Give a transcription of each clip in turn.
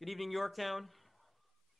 Good evening, Yorktown.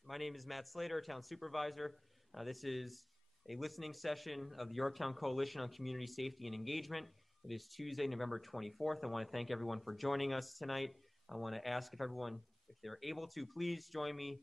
My name is Matt Slater, Town Supervisor. Uh, this is a listening session of the Yorktown Coalition on Community Safety and Engagement. It is Tuesday, November 24th. I want to thank everyone for joining us tonight. I want to ask if everyone, if they're able to, please join me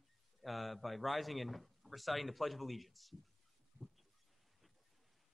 uh, by rising and reciting the Pledge of Allegiance.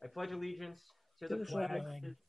I pledge allegiance to the flag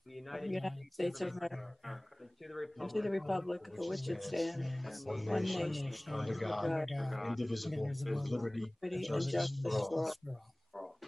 the United, States of America and to the and to the republic for which it stands, one nation, under God, indivisible, with liberty and justice justice for all. for all.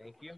Thank you.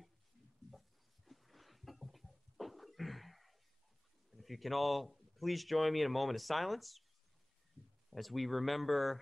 If you can all please join me in a moment of silence as we remember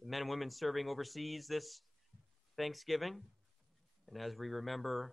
the men and women serving overseas this Thanksgiving, and as we remember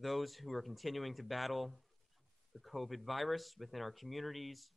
those who are continuing to battle the COVID virus within our communities,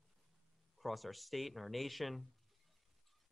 across our state and our nation.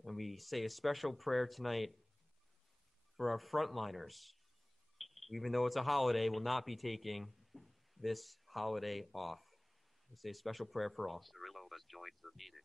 And we say a special prayer tonight for our frontliners even though it's a holiday, we'll not be taking this holiday off. We say a special prayer for all. Cirillo has joined the meeting.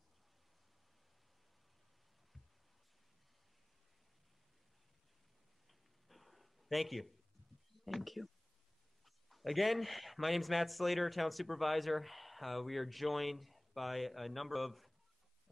Thank you. Thank you. Again, my name is Matt Slater, Town Supervisor. Uh, we are joined by a number of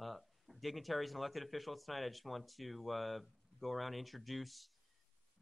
uh, dignitaries and elected officials tonight. I just want to uh, go around and introduce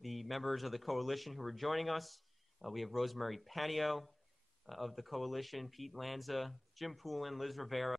the members of the coalition who are joining us. Uh, we have Rosemary Panio uh, of the coalition, Pete Lanza, Jim Poulin, Liz Rivera.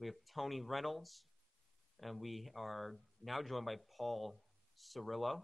We have Tony Reynolds, and we are now joined by Paul Cirillo.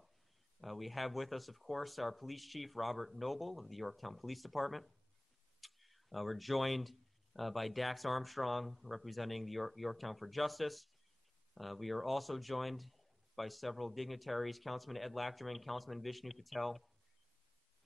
Uh, we have with us, of course, our police chief, Robert Noble of the Yorktown Police Department. Uh, we're joined uh, by Dax Armstrong, representing the York- Yorktown for Justice. Uh, we are also joined by several dignitaries, Councilman Ed Lachterman, Councilman Vishnu Patel,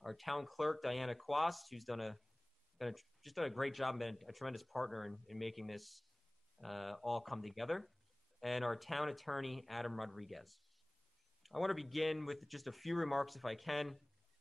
our town clerk, Diana Quast, who's done a, done a just done a great job and been a tremendous partner in, in making this uh, all come together, and our town attorney, Adam Rodriguez. I want to begin with just a few remarks if I can,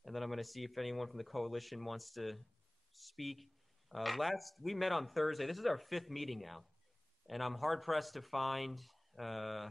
and then I'm going to see if anyone from the coalition wants to speak. Uh, last, we met on Thursday. This is our fifth meeting now, and I'm hard pressed to find uh,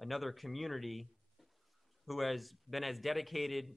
another community who has been as dedicated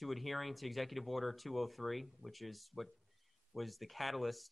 to adhering to Executive Order 203, which is what was the catalyst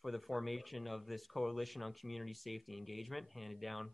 for the formation of this coalition on community safety engagement handed down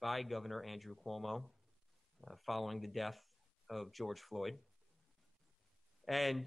by Governor Andrew Cuomo uh, following the death of George Floyd. And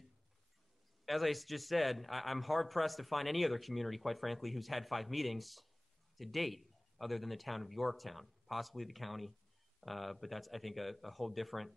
as I just said, I- I'm hard pressed to find any other community, quite frankly, who's had five meetings to date other than the town of Yorktown, possibly the county. Uh, but that's, I think, a, a whole different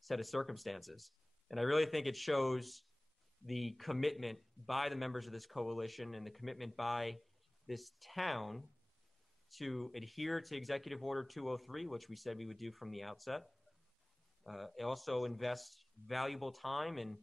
set of circumstances. And I really think it shows the commitment by the members of this coalition and the commitment by this town to adhere to Executive Order 203, which we said we would do from the outset. Uh, also invest valuable time in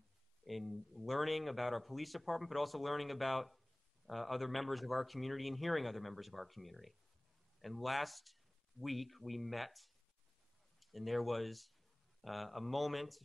in learning about our police department, but also learning about uh, other members of our community and hearing other members of our community. And last week we met, and there was uh, a moment,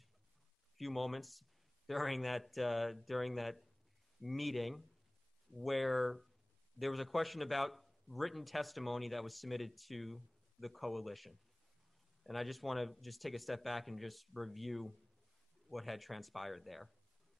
few moments during that uh, during that meeting where there was a question about written testimony that was submitted to the coalition. And I just want to just take a step back and just review what had transpired there.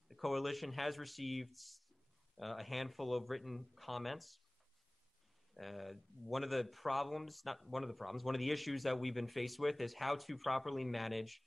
The coalition has received uh, a handful of written comments. Uh, one of the problems, not one of the problems, one of the issues that we've been faced with is how to properly manage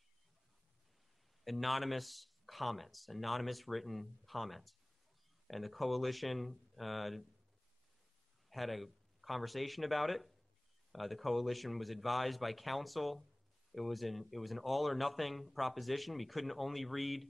anonymous comments, anonymous written comments. And the coalition uh, had a conversation about it. Uh, the coalition was advised by council. It was an it was an all or nothing proposition. We couldn't only read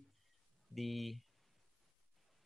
the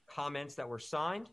comments that were signed.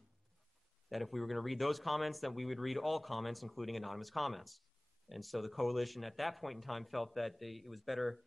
That if we were going to read those comments, then we would read all comments, including anonymous comments. And so the coalition at that point in time felt that they, it was better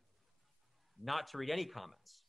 not to read any comments.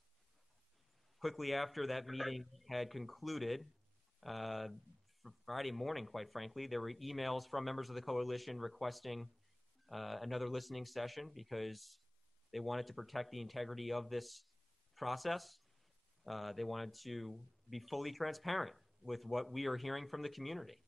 Quickly after that meeting had concluded, uh, Friday morning, quite frankly, there were emails from members of the coalition requesting uh, another listening session because they wanted to protect the integrity of this process. Uh, they wanted to be fully transparent with what we are hearing from the community.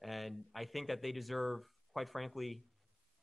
And I think that they deserve, quite frankly,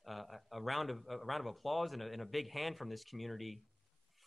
uh, a round of a round of applause and a, and a big hand from this community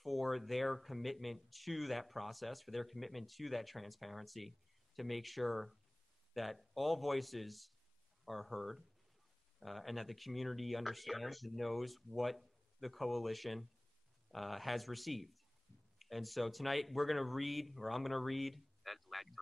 for their commitment to that process, for their commitment to that transparency, to make sure that all voices are heard uh, and that the community understands and knows what the coalition uh, has received. And so tonight we're going to read, or I'm going to read,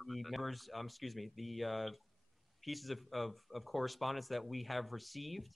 the members, um, excuse me, the uh, pieces of, of, of correspondence that we have received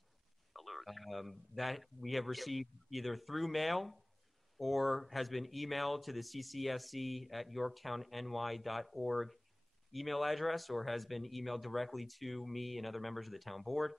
um, that we have received either through mail or has been emailed to the ccse at yorktownny.org email address or has been emailed directly to me and other members of the town board.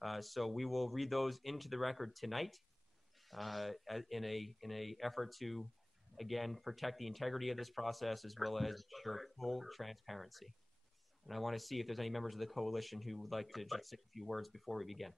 Uh, so we will read those into the record tonight uh, in a in a effort to again protect the integrity of this process as well as ensure full transparency. And I want to see if there's any members of the coalition who would like to just say a few words before we begin.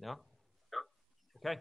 No? Okay.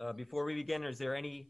Uh, before we begin, is there any,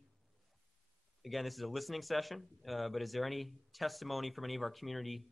again, this is a listening session, uh, but is there any testimony from any of our community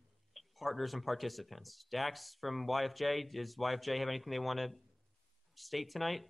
partners and participants? Dax from YFJ, does YFJ have anything they want to state tonight?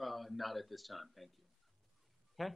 Uh, not at this time, thank you. Okay.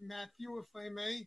Matthew, if I may.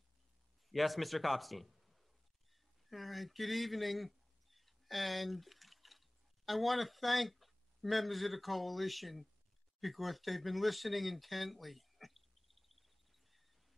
Yes, Mr. Kopstein. All right, good evening. And I want to thank members of the coalition because they've been listening intently.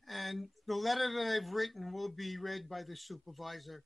And the letter that I've written will be read by the supervisor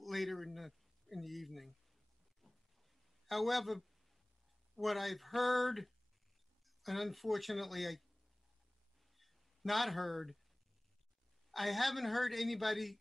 later in the in the evening. However, what I've heard, and unfortunately I not heard, I haven't heard anybody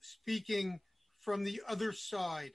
speaking from the other side.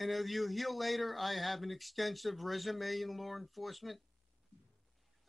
And as you hear later, I have an extensive resume in law enforcement.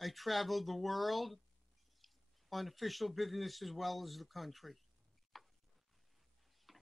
I traveled the world on official business as well as the country.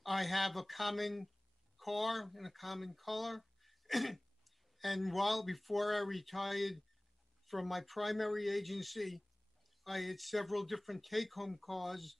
I have a common car and a common color. and while before I retired from my primary agency, I had several different take home cars,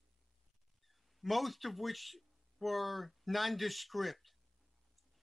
most of which were nondescript,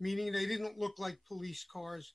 meaning they didn't look like police cars,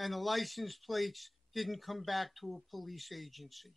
and the license plates didn't come back to a police agency.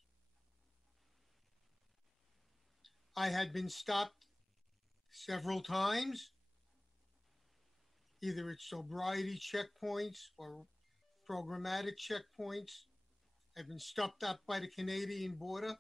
I had been stopped several times, either at sobriety checkpoints or programmatic checkpoints. I've been stopped up by the Canadian border,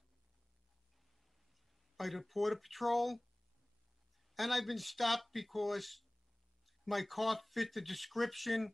by the Border Patrol, and I've been stopped because my car fit the description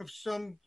of some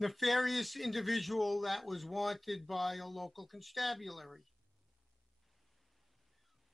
nefarious individual that was wanted by a local constabulary.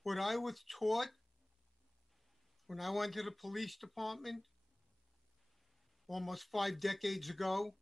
What I was taught when I went to the police department almost five decades ago,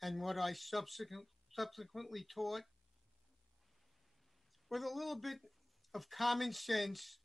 and what I subsequent, subsequently taught with a little bit of common sense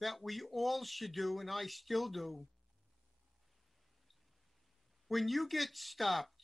that we all should do, and I still do. When you get stopped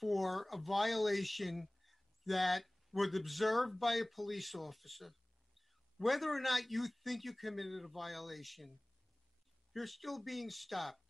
for a violation that was observed by a police officer, whether or not you think you committed a violation, you're still being stopped.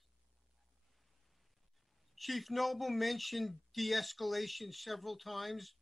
Chief Noble mentioned de escalation several times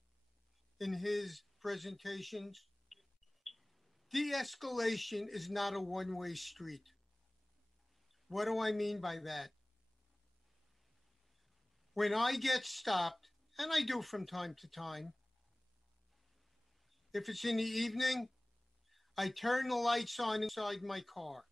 in his presentations. De escalation is not a one way street. What do I mean by that? When I get stopped, and I do from time to time, if it's in the evening, I turn the lights on inside my car.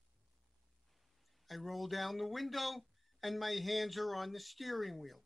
I roll down the window and my hands are on the steering wheel.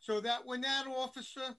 So that when that officer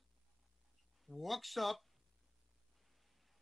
walks up,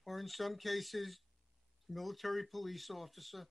or in some cases, military police officer,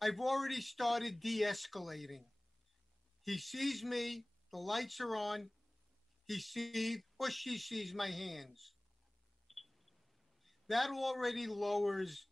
I've already started de escalating. He sees me, the lights are on, he sees or she sees my hands. That already lowers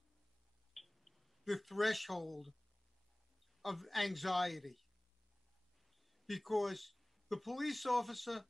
the threshold of anxiety because the police officer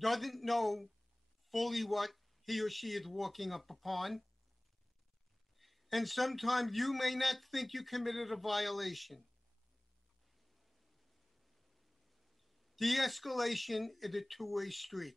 doesn't know fully what he or she is walking up upon. And sometimes you may not think you committed a violation. De escalation is a two way street.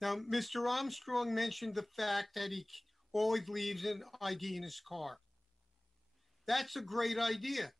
Now, Mr. Armstrong mentioned the fact that he always leaves an ID in his car. That's a great idea.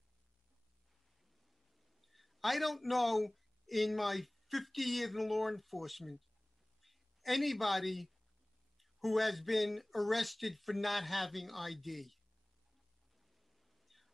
I don't know in my 50 years in law enforcement anybody who has been arrested for not having ID.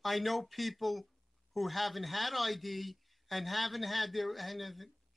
I know people who haven't had ID and haven't had their and it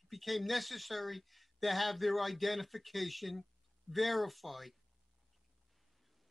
became necessary to have their identification verified.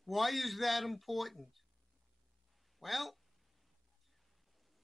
Why is that important? Well,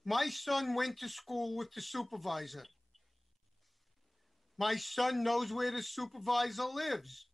my son went to school with the supervisor. My son knows where the supervisor lives.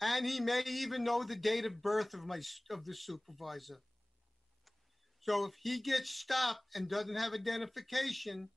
And he may even know the date of birth of my of the supervisor. So if he gets stopped and doesn't have identification,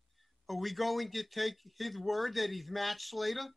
are we going to take his word that he's Matt Slater?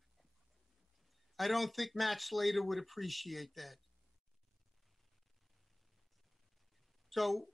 I don't think Matt Slater would appreciate that. So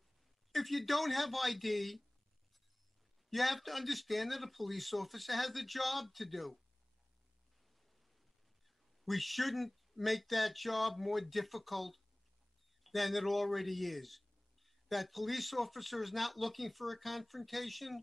if you don't have ID, you have to understand that a police officer has a job to do. We shouldn't make that job more difficult than it already is. That police officer is not looking for a confrontation,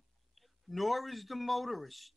nor is the motorist.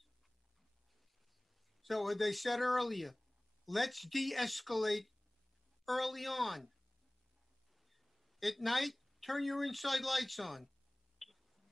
So, as I said earlier, let's de escalate early on. At night, turn your inside lights on.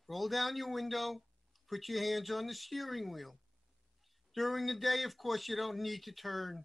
Roll down your window, put your hands on the steering wheel. During the day, of course, you don't need to turn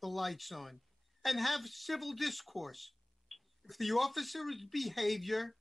the lights on. And have civil discourse. If the officer's behavior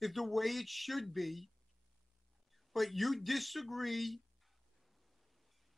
is the way it should be, but you disagree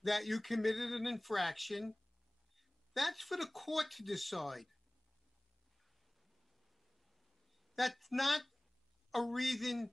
that you committed an infraction, that's for the court to decide. That's not a reason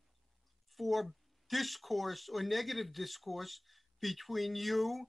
for discourse or negative discourse between you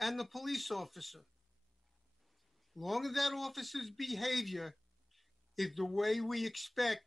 and the police officer. Long as that officer's behavior is the way we expect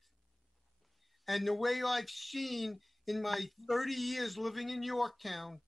and the way I've seen in my 30 years living in Yorktown,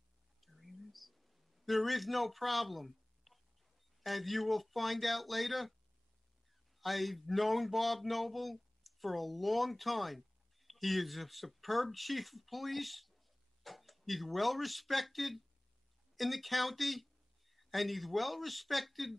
there is no problem. As you will find out later, I've known Bob Noble for a long time. He is a superb chief of police. He's well respected in the county, and he's well respected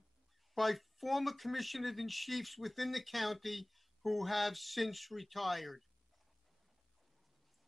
by former commissioners and chiefs within the county who have since retired.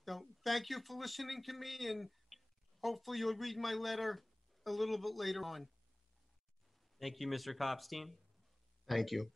So thank you for listening to me, and hopefully you'll read my letter a little bit later on. Thank you, Mr. Kopstein. Thank you.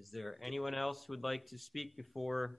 Is there anyone else who would like to speak before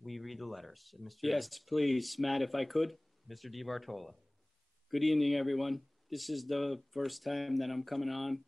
we read the letters? Mr. Yes, please, Matt, if I could. Mr. DiBartolo. Good evening, everyone. This is the first time that I'm coming on.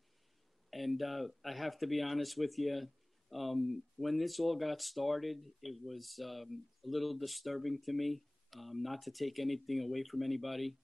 And uh, I have to be honest with you. Um, when this all got started, it was um, a little disturbing to me, um, not to take anything away from anybody.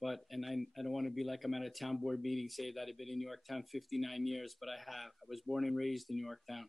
But, and I, I don't want to be like I'm at a town board meeting, say that I've been in New Yorktown 59 years, but I have. I was born and raised in New Yorktown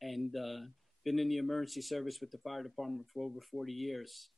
and uh, been in the emergency service with the fire department for over 40 years.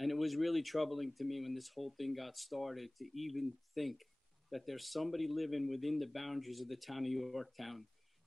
And it was really troubling to me when this whole thing got started to even think that there's somebody living within the boundaries of the town of Yorktown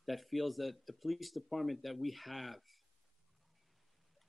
that feels that the police department that we have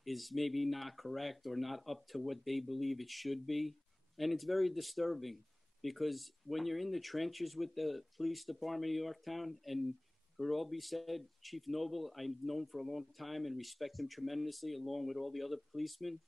is maybe not correct or not up to what they believe it should be. And it's very disturbing because when you're in the trenches with the police department of Yorktown, and for all be said, Chief Noble, I've known for a long time and respect him tremendously, along with all the other policemen.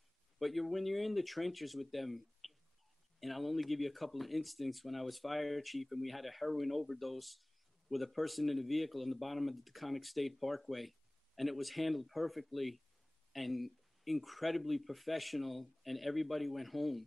But you're when you're in the trenches with them, and I'll only give you a couple of instances when I was fire chief and we had a heroin overdose with a person in a vehicle in the bottom of the Taconic State Parkway, and it was handled perfectly and incredibly professional, and everybody went home.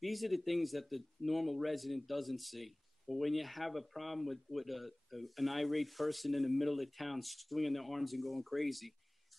These are the things that the normal resident doesn't see. But when you have a problem with, with a, a, an irate person in the middle of town swinging their arms and going crazy,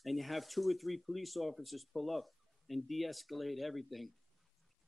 and you have two or three police officers pull up and de escalate everything,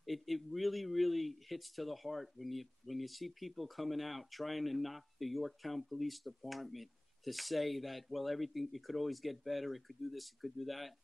it, it really, really hits hits to the heart when you when you see people coming out trying to knock the Yorktown Police Department to say that well everything it could always get better, it could do this, it could do that.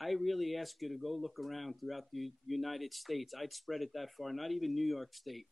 I really ask you to go look around throughout the United States. I'd spread it that far, not even New York State.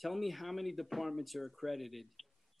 Tell me how many departments are accredited.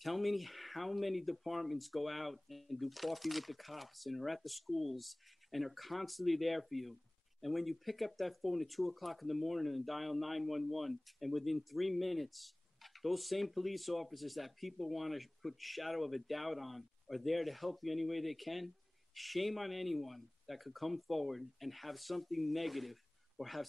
Tell me how many departments go out and do coffee with the cops and are at the schools and are constantly there for you. And when you pick up that phone at two o'clock in the morning and dial 911, and within three minutes, those same police officers that people want to put shadow of a doubt on are there to help you any way they can. Shame on anyone that could come forward and have something negative or have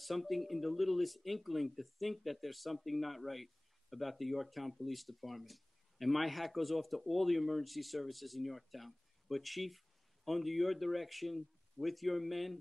something in the littlest inkling to think that there's something not right about the Yorktown Police Department. And my hat goes off to all the emergency services in Yorktown. But, Chief, under your direction, with your men,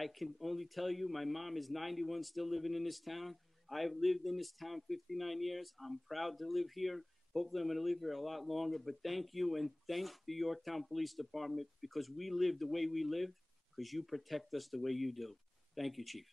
I can only tell you my mom is 91, still living in this town. I've lived in this town 59 years. I'm proud to live here. Hopefully, I'm going to live here a lot longer. But thank you and thank the Yorktown Police Department because we live the way we live because you protect us the way you do. Thank you, Chief.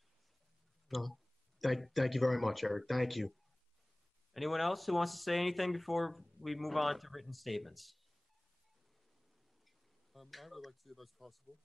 No, thank, thank you very much, Eric. Thank you. Anyone else who wants to say anything before we move on to written statements? Um, I would like to see if that's possible.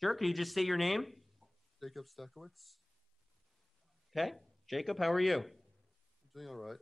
Sure. Can you just say your name? Jacob Stekowitz. Okay. Jacob, how are you? I'm doing all right.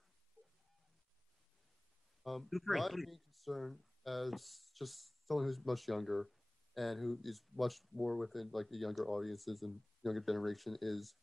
Um, free, my please. main concern as just someone who's much younger and who is much more within like the younger audiences and younger generation is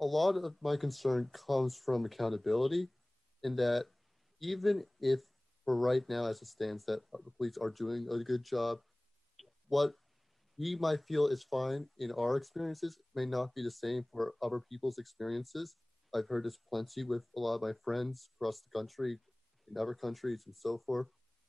a lot of my concern comes from accountability in that even if for right now as it stands that the police are doing a good job what we might feel is fine in our experiences may not be the same for other people's experiences i've heard this plenty with a lot of my friends across the country in other countries and so forth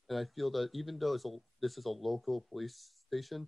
and i feel that even though a, this is a local police station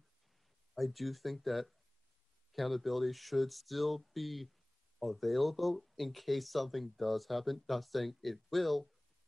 i do think that accountability should still be available in case something does happen. Not saying it will,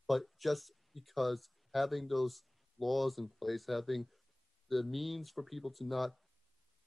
but just because having those laws in place, having the means for people to not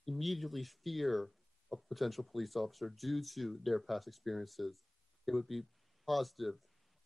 immediately fear a potential police officer due to their past experiences, it would be positive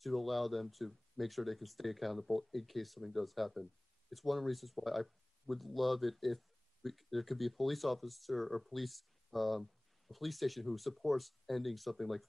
to allow them to make sure they can stay accountable in case something does happen. It's one of the reasons why I would love it if we, there could be a police officer or police um, a police station who supports ending something like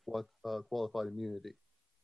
uh, qualified immunity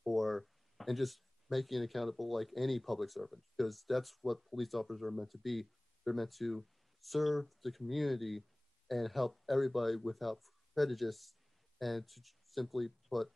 or and just making it accountable like any public servant because that's what police officers are meant to be they're meant to serve the community and help everybody without prejudice and to simply put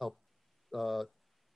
help uh,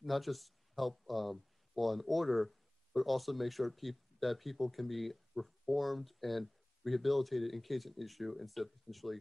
not just help um, law and order but also make sure that people can be reformed and rehabilitated in case an issue instead of potentially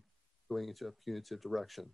going into a punitive direction.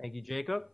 Thank you, Jacob.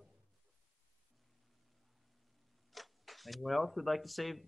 Anyone else would like to say,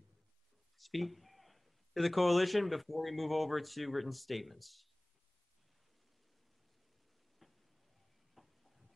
speak to the coalition before we move over to written statements?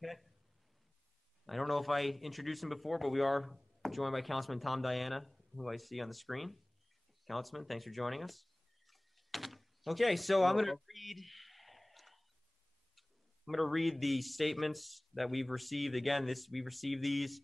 Okay. I don't know if I introduced him before, but we are joined by Councilman Tom Diana, who I see on the screen. Councilman, thanks for joining us. Okay, so I'm going to read. I'm going to read the statements that we've received. Again, this we've received these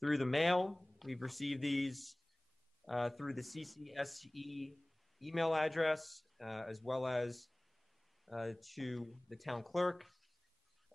through the mail. We've received these uh, through the CCSE email address, uh, as well as uh, to the town clerk,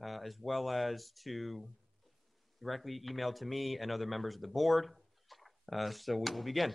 uh, as well as to directly email to me and other members of the board. Uh, so we will begin.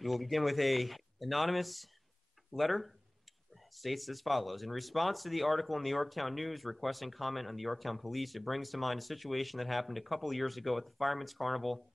We will begin with a anonymous letter. States as follows: In response to the article in the Yorktown News requesting comment on the Yorktown Police, it brings to mind a situation that happened a couple years ago at the Firemen's Carnival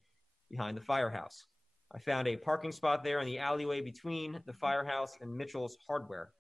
behind the firehouse. I found a parking spot there in the alleyway between the firehouse and Mitchell's Hardware.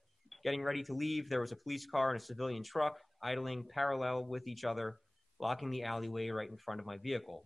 Getting ready to leave, there was a police car and a civilian truck idling parallel with each other, blocking the alleyway right in front of my vehicle.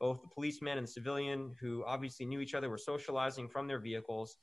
Both the policeman and the civilian, who obviously knew each other, were socializing from their vehicles.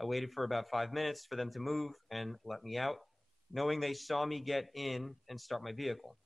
I waited for about five minutes for them to move and let me out, knowing they saw me get in and start my vehicle.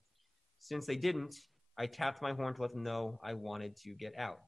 Since they didn't, I tapped my horn to let them know I wanted to get out.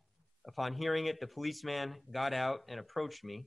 Upon hearing it, the policeman got out and approached me.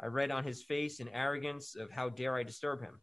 I read on his face an arrogance of how dare I disturb him.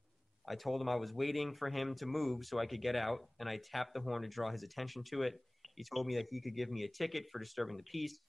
I told him I was waiting for him to move so I could get out, and I tapped the horn to draw his attention to it. He told me that he could give me a ticket for disturbing the peace,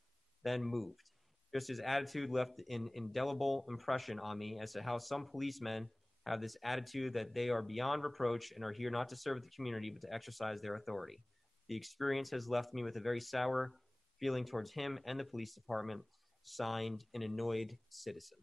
then moved. Just his attitude left an indelible impression on me as to how some policemen have this attitude that they are beyond reproach and are here not to serve the community but to exercise their authority. The experience has left me with a very sour feeling towards him and the police department. Signed, an annoyed citizen.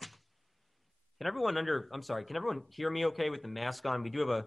Can everyone under? I'm sorry. Can everyone hear me okay with the mask on? We do have a,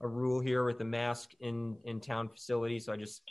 a rule here with the mask in in town facilities, so I just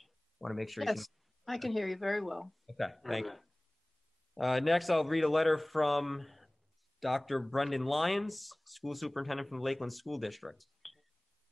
want to make sure. You Yes, I can hear you very well. okay, thank you. Uh, next, I'll read a letter from Dr. Brendan Lyons, school superintendent from the Lakeland School District.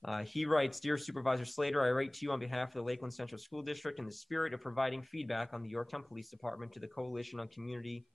Uh, he writes, Dear Supervisor Slater, I write to you on behalf of the Lakeland Central School District in the spirit of providing feedback on the Yorktown Police Department to the Coalition on Community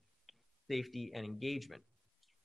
Safety and Engagement.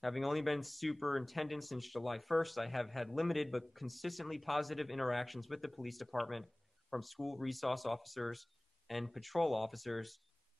Having only been superintendent since July 1st, I have had limited but consistently positive interactions with the police department from school resource officers and patrol officers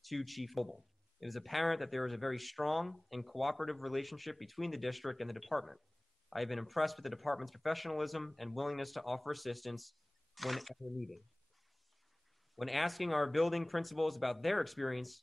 to Chief Noble. It is apparent that there is a very strong and cooperative relationship between the district and the department. I have been impressed with the department's professionalism and willingness to offer assistance whenever needed. When asking our building principals about their experience,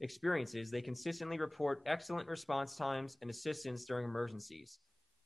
experiences, they consistently report excellent response times and assistance during emergencies.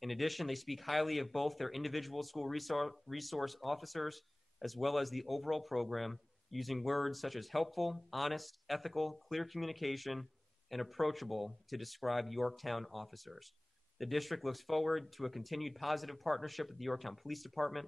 In addition, they speak highly of both their individual school resource officers as well as the overall program, using words such as helpful, honest, ethical, clear communication, and approachable to describe Yorktown officers. The district looks forward to a continued positive partnership with the Yorktown Police Department.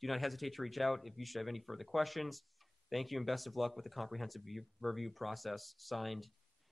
Do not hesitate to reach out if you should have any further questions. Thank you and best of luck with the comprehensive review, process. Signed,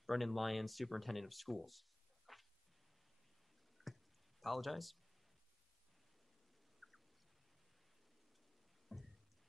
Brendan Lyons, Superintendent of Schools. Apologize.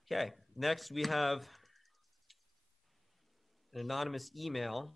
Okay, next we have an anonymous email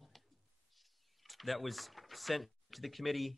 that was sent to the committee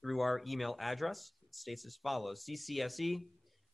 through our email address. It states as follows CCSE.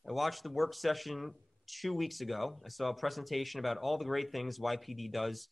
I watched the work session two weeks ago. I saw a presentation about all the great things YPD does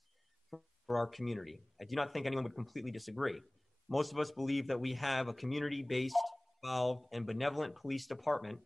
for our community. I do not think anyone would completely disagree. Most of us believe that we have a community based, involved, and benevolent police department,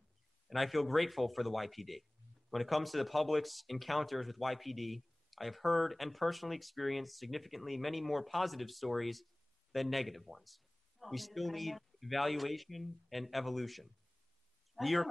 and I feel grateful for the YPD. When it comes to the public's encounters with YPD, I have heard and personally experienced significantly many more positive stories than negative ones. We still need evaluation and evolution. New York,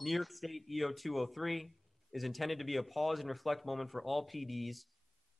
New York State EO 203 is intended to be a pause and reflect moment for all PDs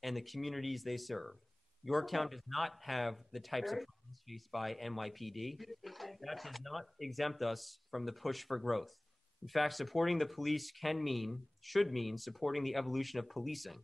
and the communities they serve. Yorktown does not have the types of problems faced by NYPD. That does not exempt us from the push for growth. In fact, supporting the police can mean, should mean, supporting the evolution of policing,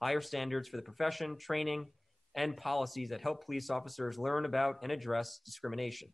higher standards for the profession, training, and policies that help police officers learn about and address discrimination.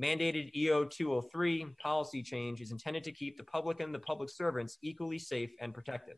Mandated EO 203 policy change is intended to keep the public and the public servants equally safe and protected.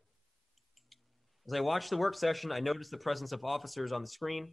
As I watched the work session, I noticed the presence of officers on the screen.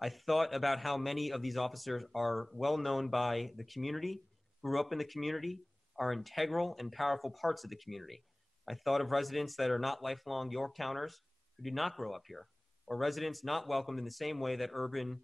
I thought about how many of these officers are well known by the community, grew up in the community, are integral and powerful parts of the community. I thought of residents that are not lifelong Yorktowners who did not grow up here, or residents not welcomed in the same way that urban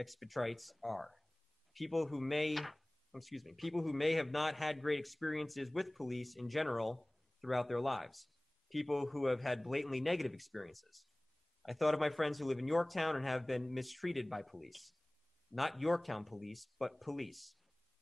expatriates are. People who may, excuse me, people who may have not had great experiences with police in general throughout their lives. People who have had blatantly negative experiences. I thought of my friends who live in Yorktown and have been mistreated by police. Not Yorktown police, but police.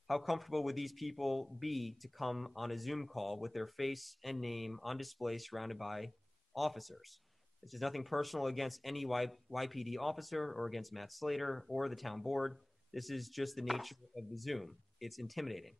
How comfortable would these people be to come on a Zoom call with their face and name on display surrounded by officers? This is nothing personal against any y- YPD officer or against Matt Slater or the town board. This is just the nature of the Zoom. It's intimidating.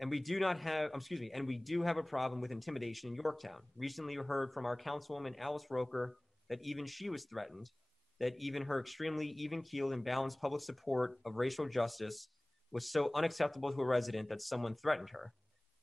And we do not have, um, excuse me, and we do have a problem with intimidation in Yorktown. Recently, heard from our councilwoman, Alice Roker, that even she was threatened, that even her extremely even keeled and balanced public support of racial justice was so unacceptable to a resident that someone threatened her.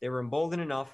They were emboldened enough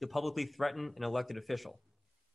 to publicly threaten an elected official.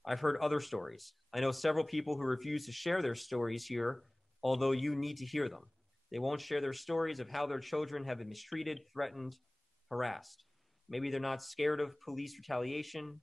I've heard other stories. I know several people who refuse to share their stories here, although you need to hear them. They won't share their stories of how their children have been mistreated, threatened, harassed. Maybe they're not scared of police retaliation.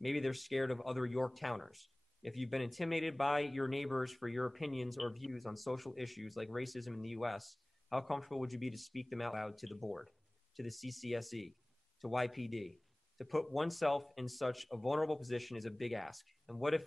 Maybe they're scared of other Yorktowners. If you've been intimidated by your neighbors for your opinions or views on social issues like racism in the US, how comfortable would you be to speak them out loud to the board, to the CCSE, to YPD? To put oneself in such a vulnerable position is a big ask. And what if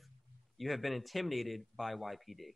you have been intimidated by YPD?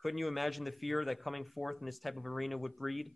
Couldn't you imagine the fear that coming forth in this type of arena would breed?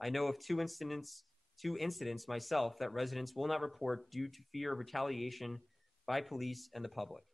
I know of two incidents, two incidents myself that residents will not report due to fear of retaliation by police and the public.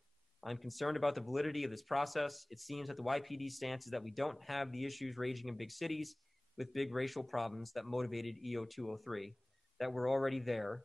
I'm concerned about the validity of this process. It seems that the YPD stance is that we don't have the issues raging in big cities with big racial problems that motivated EO 203, that were already there.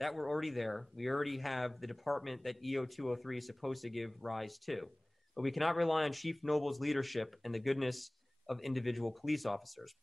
That were already there. We already have the department that EO 203 is supposed to give rise to. But we cannot rely on Chief Noble's leadership and the goodness of individual police officers.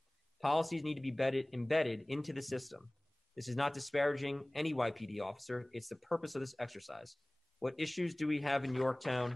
Policies need to be bedded, embedded into the system. This is not disparaging any YPD officer, it's the purpose of this exercise. What issues do we have in Yorktown,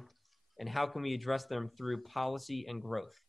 and how can we address them through policy and growth?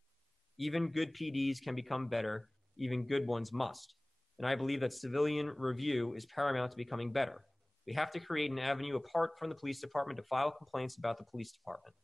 Even good PDs can become better, even good ones must. And I believe that civilian review is paramount to becoming better. We have to create an avenue apart from the police department to file complaints about the police department.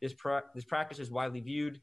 This, pra- this practice is widely viewed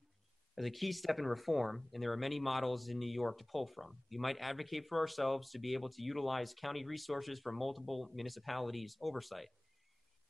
as a key step in reform, and there are many models in New York to pull from. We might advocate for ourselves to be able to utilize county resources for multiple municipalities' oversight.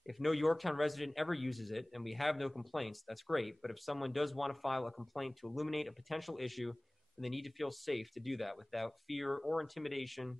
If no Yorktown resident ever uses it and we have no complaints, that's great. But if someone does want to file a complaint to illuminate a potential issue, then they need to feel safe to do that without fear or intimidation.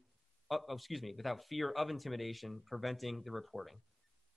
Uh, oh, excuse me, without fear of intimidation preventing the reporting.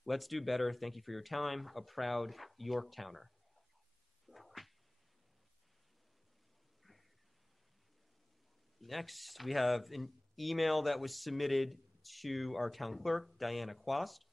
Let's do better. Thank you for your time. A proud Yorktowner. Next, we have an email that was submitted to our town clerk, Diana Quast.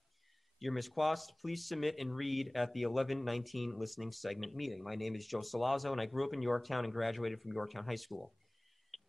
Dear Ms. Quast, please submit and read at the 1119 listening segment meeting. My name is Joe Salazzo, and I grew up in Yorktown and graduated from Yorktown High School.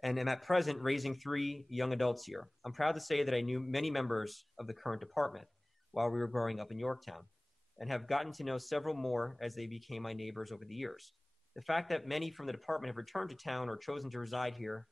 And am at present raising three young adults here. I'm proud to say that I knew many members of the current department while we were growing up in Yorktown and have gotten to know several more as they became my neighbors over the years. The fact that many from the department have returned to town or chosen to reside here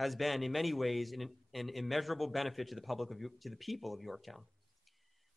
has been, in many ways, an, an immeasurable benefit to the public of to the people of Yorktown.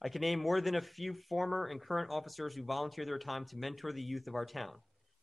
I can name more than a few former and current officers who volunteer their time to mentor the youth of our town,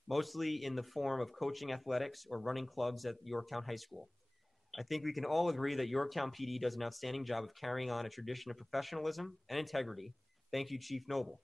mostly in the form of coaching athletics or running clubs at Yorktown High School. I think we can all agree that Yorktown PD does an outstanding job of carrying on a tradition of professionalism and integrity. Thank you, Chief Noble.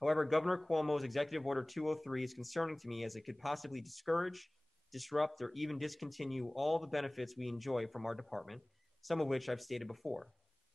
However, Governor Cuomo's Executive Order 203 is concerning to me as it could possibly discourage disrupt, or even discontinue all the benefits we enjoy from our department, some of which I've stated before.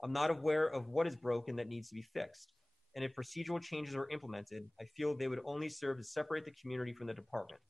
I'm not aware of what is broken that needs to be fixed. And if procedural changes are implemented, I feel they would only serve to separate the community from the department.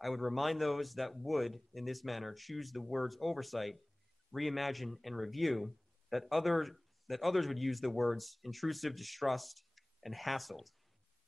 I would remind those that would, in this manner, choose the words oversight, reimagine, and review that others that others would use the words intrusive, distrust, and hassled.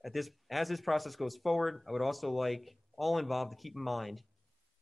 At this, as this process goes forward, I would also like all involved to keep in mind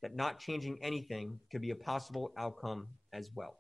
that not changing anything could be a possible outcome as well.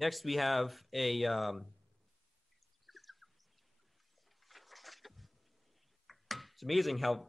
Next, we have a um, it's amazing how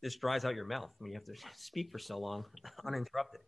this dries out your mouth when you have to speak for so long uninterrupted.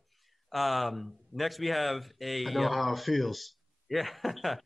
Um, next, we have a. I know uh, how it feels. Yeah.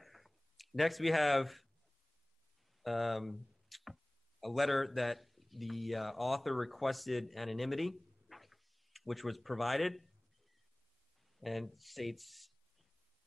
next, we have um, a letter that the uh, author requested anonymity, which was provided, and states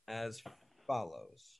as follows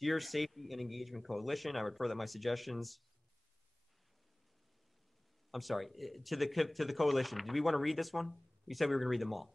Dear Safety and Engagement Coalition, I refer that my suggestions. I'm sorry, eh, to the, to the coalition. Do we want to read this one? We said we were going to read them all.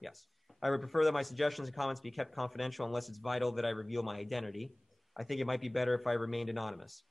Yes. I would prefer that my suggestions and comments be kept confidential unless it's vital that I reveal my identity. I think it might be better if I remained anonymous.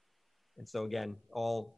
And so again, all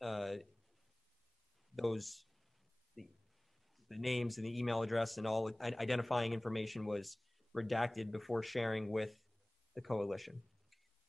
uh, those the, the names and the email address and all identifying information was redacted before sharing with the coalition.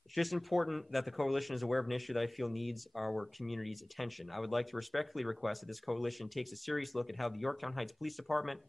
It's just important that the coalition is aware of an issue that I feel needs our community's attention. I would like to respectfully request that this coalition takes a serious look at how the Yorktown Heights Police Department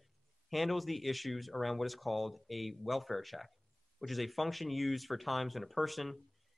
handles the issues around what is called a welfare check, which is a function used for times when a person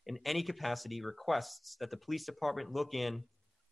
in any capacity requests that the police department look in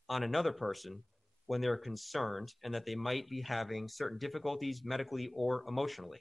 on another person when they're concerned and that they might be having certain difficulties medically or emotionally.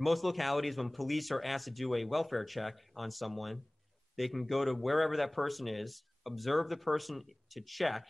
In most localities, when police are asked to do a welfare check on someone, they can go to wherever that person is, observe the person to check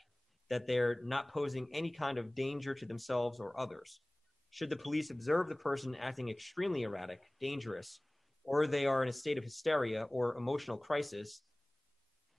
that they're not posing any kind of danger to themselves or others. Should the police observe the person acting extremely erratic, dangerous, or they are in a state of hysteria or emotional crisis,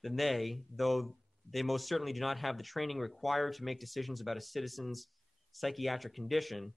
then they, though they most certainly do not have the training required to make decisions about a citizen's psychiatric condition,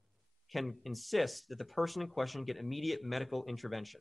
can insist that the person in question get immediate medical intervention.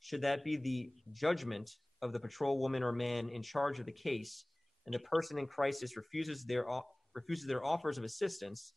Should that be the judgment of the patrol woman or man in charge of the case, and the person in crisis refuses their refuses their offers of assistance,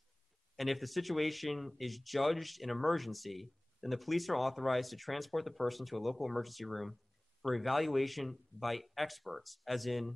and if the situation is judged an emergency, then the police are authorized to transport the person to a local emergency room for evaluation by experts, as in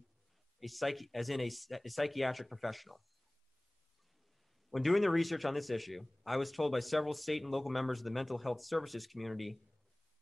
a psych- as in a, a psychiatric professional. When doing the research on this issue, I was told by several state and local members of the mental health services community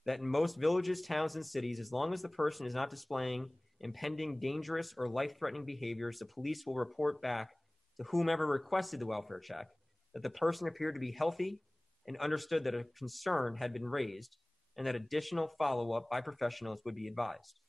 that in most villages, towns, and cities, as long as the person is not displaying impending dangerous or life threatening behaviors, the police will report back to whomever requested the welfare check that the person appeared to be healthy and understood that a concern had been raised and that additional follow up by professionals would be advised.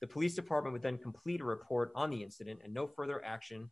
The police department would then complete a report on the incident and no further action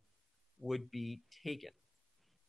would be taken.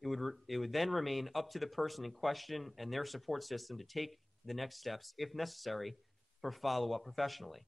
It would, re- it would then remain up to the person in question and their support system to take the next steps, if necessary, for follow up professionally.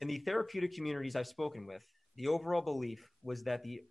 In the therapeutic communities I've spoken with, the overall belief was that the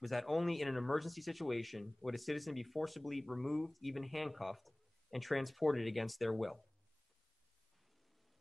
was that only in an emergency situation would a citizen be forcibly removed, even handcuffed, and transported against their will,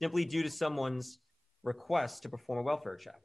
simply due to someone's request to perform a welfare check.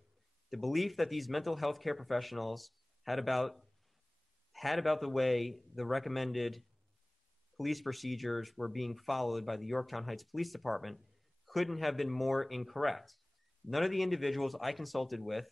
The belief that these mental health care professionals had about had about the way the recommended police procedures were being followed by the Yorktown Heights Police Department couldn't have been more incorrect. None of the individuals I consulted with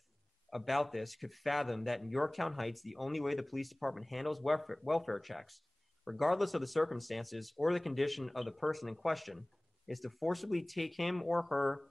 about this could fathom that in Yorktown Heights, the only way the police department handles welfare, welfare checks, regardless of the circumstances or the condition of the person in question, is to forcibly take him or her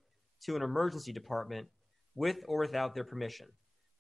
to an emergency department with or without their permission.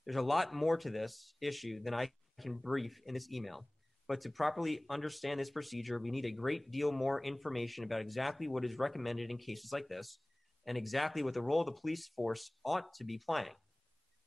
There's a lot more to this issue than I can brief in this email. But to properly understand this procedure, we need a great deal more information about exactly what is recommended in cases like this and exactly what the role of the police force ought to be playing.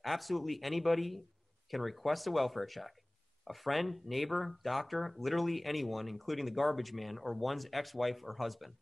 Absolutely anybody can request a welfare check. A friend, neighbor, doctor, literally anyone, including the garbage man or one's ex wife or husband.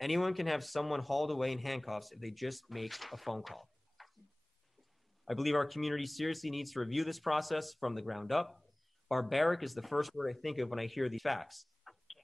Anyone can have someone hauled away in handcuffs if they just make a phone call. I believe our community seriously needs to review this process from the ground up. Barbaric is the first word I think of when I hear these facts.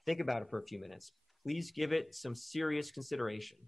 Think about it for a few minutes. Please give it some serious consideration.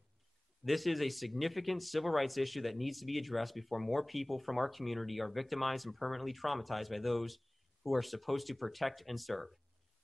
This is a significant civil rights issue that needs to be addressed before more people from our community are victimized and permanently traumatized by those who are supposed to protect and serve.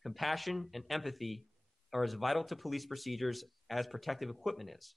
Compassion and empathy are as vital to police procedures as protective equipment is.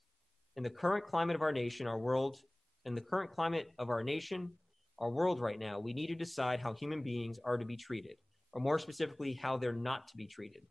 In the current climate of our nation, our world, in the current climate of our nation, our world right now, we need to decide how human beings are to be treated, or more specifically, how they're not to be treated.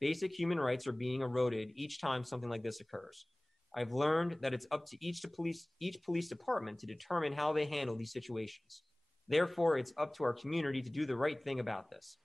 Basic human rights are being eroded each time something like this occurs. I've learned that it's up to each to police each police department to determine how they handle these situations. Therefore, it's up to our community to do the right thing about this.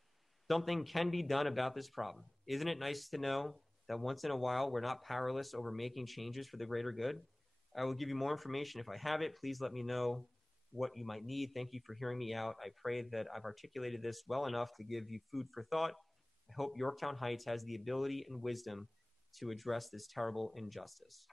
Something can be done about this problem. Isn't it nice to know that once in a while we're not powerless over making changes for the greater good? I will give you more information if I have it. Please let me know what you might need. Thank you for hearing me out. I pray that I've articulated this well enough to give you food for thought. I hope Yorktown Heights has the ability and wisdom to address this terrible injustice.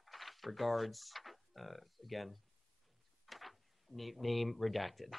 Regards, uh, again, name, name redacted.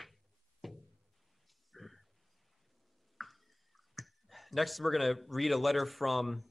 Next, we're going to read a letter from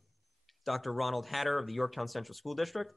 Dr. Ronald Hattar of the Yorktown Central School District.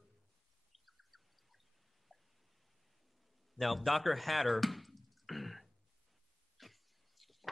Now, Dr. Hattar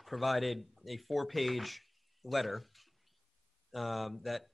provided a four page letter um, that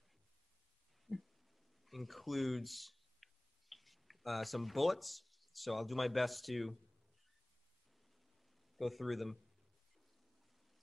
includes uh, some bullets. So I'll do my best to go through them,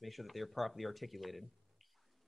make sure that they are properly articulated.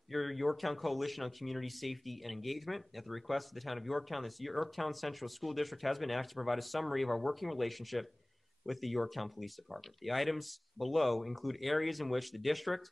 Your Yorktown Coalition on Community Safety and Engagement, at the request of the town of Yorktown, this Yorktown Central School District has been asked to provide a summary of our working relationship with the Yorktown Police Department. The items below include areas in which the district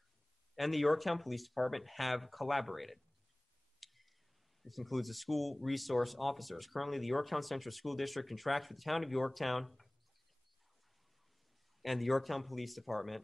and the Yorktown Police Department have collaborated. This includes the school resource officers. Currently, the Yorktown Central School District contracts with the town of Yorktown and the Yorktown Police Department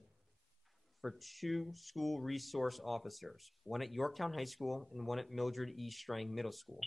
for two school resource officers, one at Yorktown High School and one at Mildred E. Strang Middle School.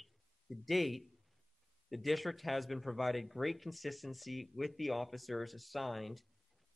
To date, the district has been provided great consistency with the officers assigned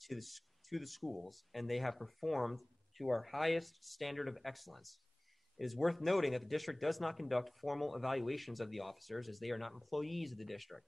to the, to the schools, and they have performed to our highest standard of excellence. It is worth noting that the district does not conduct formal evaluations of the officers as they are not employees of the district.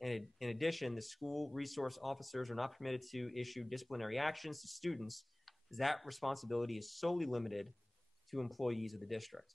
And in addition, the school resource officers are not permitted to issue disciplinary actions to students, as that responsibility is solely limited to employees of the district.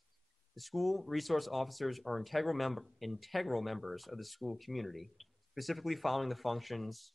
The school resource officers are integral, member, integral members of the school community, specifically following the functions,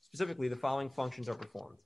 specifically the following functions are performed.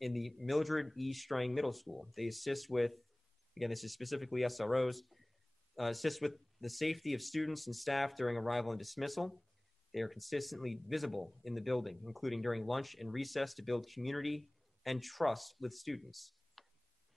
In the Mildred E. Strang Middle School, they assist with, again, this is specifically SROs, uh, assist with the safety of students and staff during arrival and dismissal. They are consistently visible in the building, including during lunch and recess to build community and trust with students.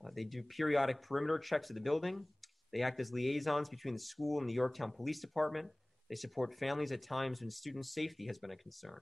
Uh, they do periodic perimeter checks of the building. They act as liaisons between the school and the Yorktown Police Department. They support families at times when student safety has been a concern.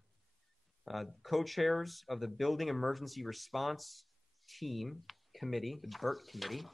Uh, co-chairs of the Building Emergency Response Team Committee, the BERT Committee.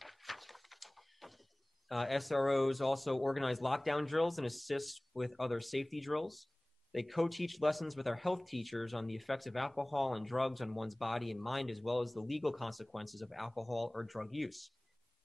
Uh, SROs also organize lockdown drills and assist with other safety drills. They co teach lessons with our health teachers on the effects of alcohol and drugs on one's body and mind, as well as the legal consequences of alcohol or drug use.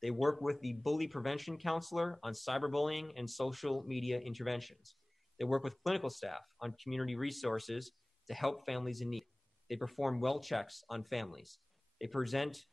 They work with the bully prevention counselor on cyberbullying and social media interventions. They work with clinical staff on community resources to help families in need. They perform well checks on families. They present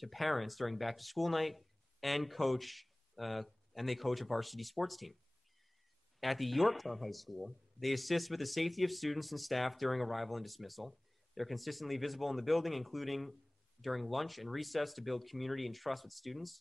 to parents during back to school night and coach, uh, and they coach a varsity sports team. At the Yorktown High School, they assist with the safety of students and staff during arrival and dismissal. They're consistently visible in the building, including during lunch and recess to build community and trust with students.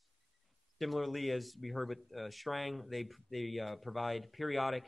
Similarly, as we heard with uh, Strang, they, they uh, provide periodic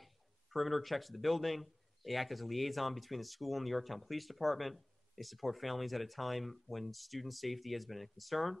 perimeter checks of the building. They act as a liaison between the school and the Yorktown Police Department. They support families at a time when student safety has been a concern.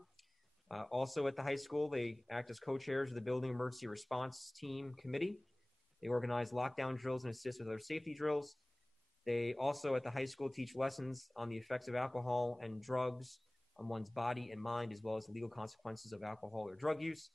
Uh, also at the high school, they act as co-chairs of the Building Emergency Response Team Committee. They organize lockdown drills and assist with other safety drills. They also at the high school teach lessons on the effects of alcohol and drugs on one's body and mind, as well as the legal consequences of alcohol or drug use.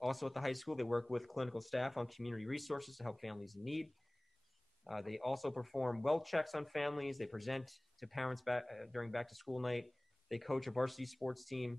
Also at the high school, they work with clinical staff on community resources to help families in need. Uh, they also perform well checks on families. They present to parents back, uh, during back to school night. They coach a varsity sports team.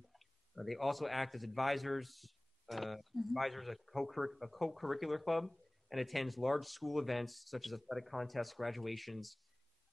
Uh, they also act as advisors, mm-hmm. advisors a co a co-curricular club, and attends large school events such as athletic contests, graduations,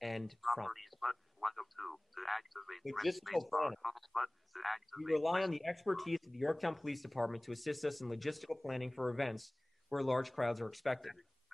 and prom. Logistical planning. We rely on the expertise of the Yorktown Police Department to assist us in logistical planning for events where large crowds are expected.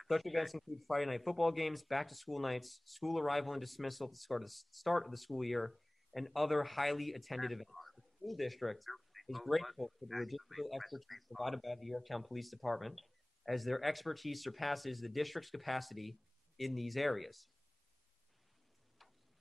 Such events include Friday night football games, back to school nights, school arrival and dismissal to start the start of the school year, and other highly attended events. The school district is grateful for the logistical expertise provided by the Yorktown Police Department, as their expertise surpasses the district's capacity in these areas.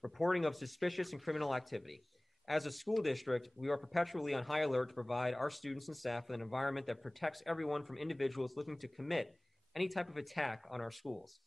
Reporting of suspicious and criminal activity. As a school district, we are perpetually on high alert to provide our students and staff with an environment that protects everyone from individuals looking to commit any type of attack on our schools.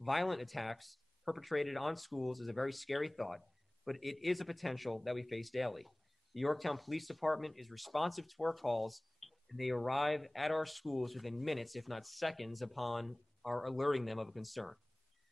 Violent attacks perpetrated on schools is a very scary thought, but it is a potential that we face daily. The Yorktown Police Department is responsive to our calls, and they arrive at our schools within minutes, if not seconds, upon our alerting them of a concern.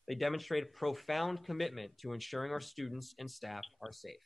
They demonstrate a profound commitment to ensuring our students and staff are safe.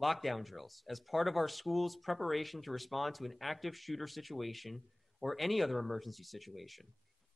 Lockdown drills. As part of our school's preparation to respond to an active shooter situation, or any other emergency situation.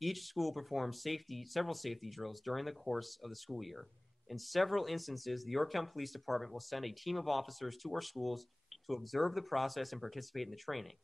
Each school performs safety, several safety drills during the course of the school year. In several instances, the Yorktown Police Department will send a team of officers to our schools to observe the process and participate in the training.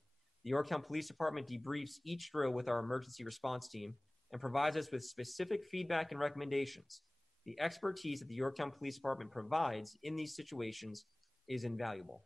The Yorktown Police Department debriefs each drill with our emergency response team and provides us with specific feedback and recommendations. The expertise that the Yorktown Police Department provides in these situations is invaluable.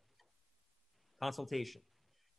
Consultation.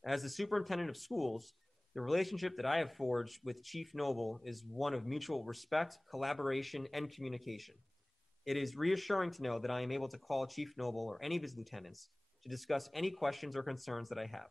As the superintendent of schools, the relationship that I have forged with Chief Noble is one of mutual respect, collaboration, and communication. It is reassuring to know that I am able to call Chief Noble or any of his lieutenants to discuss any questions or concerns that I have.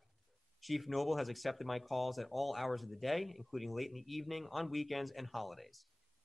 Chief Noble has accepted my calls at all hours of the day, including late in the evening, on weekends, and holidays.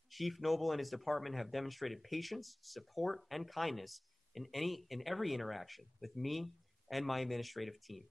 Chief Noble and his department have demonstrated patience, support, and kindness in any in every interaction with me and my administrative team.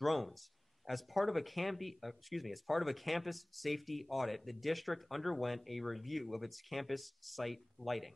Drones. As part of a campi, uh, excuse me, as part of a campus safety audit, the district underwent a review of its campus site lighting.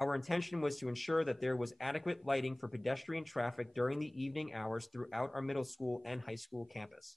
Our intention was to ensure that there was adequate lighting for pedestrian traffic during the evening hours throughout our middle school and high school campus.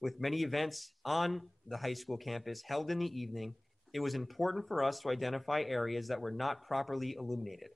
With many events on the high school campus held in the evening, it was important for us to identify areas that were not properly illuminated.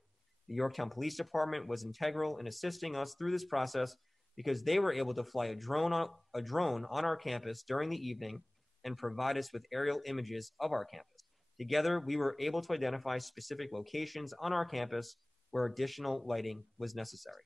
The Yorktown Police Department was integral in assisting us through this process because they were able to fly a drone on, a drone on our campus during the evening and provide us with aerial images of our campus. Together, we were able to identify specific locations on our campus where additional lighting was necessary.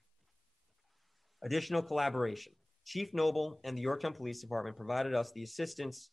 Additional collaboration. Chief Noble and the Yorktown Police Department provided us the assistance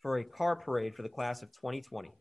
for a car parade for the class of 2020.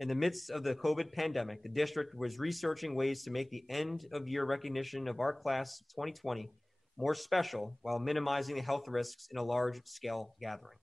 In the midst of the COVID pandemic, the district was researching ways to make the end of year recognition of our class of 2020 more special while minimizing the health risks in a large scale gathering.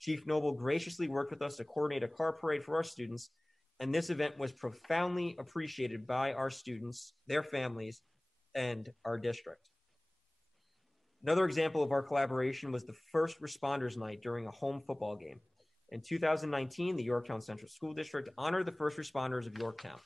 Chief Noble graciously worked with us to coordinate a car parade for our students, and this event was profoundly appreciated by our students, their families, and our district. Another example of our collaboration was the first responders night during a home football game. In 2019, the Yorktown Central School District honored the first responders of Yorktown.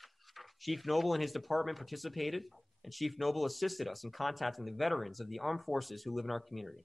Chief Noble and his department participated, and Chief Noble assisted us in contacting the veterans of the armed forces who live in our community.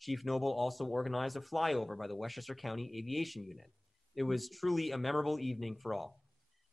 Chief Noble also organized a flyover by the Westchester County Aviation Unit. It was truly a memorable evening for all.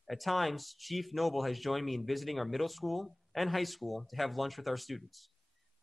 At times, Chief Noble has joined me in visiting our middle school and high school to have lunch with our students.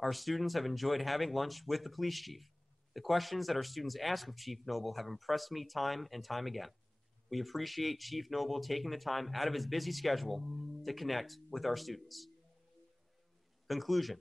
Our students have enjoyed having lunch with the police chief. The questions that our students ask of Chief Noble have impressed me time and time again. We appreciate Chief Noble taking the time out of his busy schedule to connect with our students. Conclusion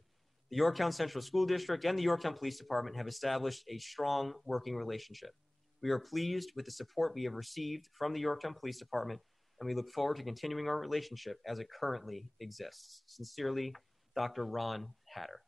The Yorktown Central School District and the Yorktown Police Department have established a strong working relationship. We are pleased with the support we have received from the Yorktown Police Department, and we look forward to continuing our relationship as it currently exists. Sincerely, Dr. Ron Hattar.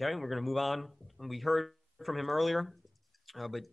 Okay, we're going to move on. We heard from him earlier, uh, but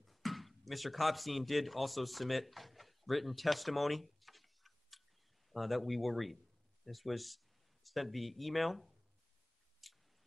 Mr. Kopstein did also submit written testimony uh, that we will read. This was sent via email.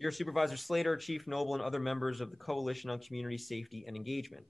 Dear Supervisor Slater, Chief Noble, and other members of the Coalition on Community Safety and Engagement.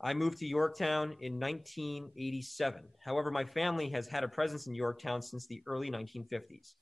I moved to Yorktown in 1987. However, my family has had a presence in Yorktown since the early 1950s.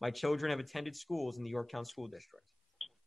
My children have attended schools in the Yorktown School District.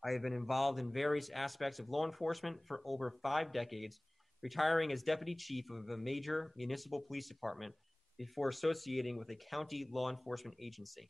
I have been involved in various aspects of law enforcement for over five decades, retiring as deputy chief of a major municipal police department before associating with a county law enforcement agency.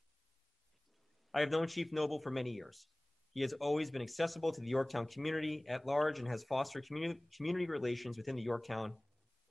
I have known Chief Noble for many years. He has always been accessible to the Yorktown community at large and has fostered community, community relations within the Yorktown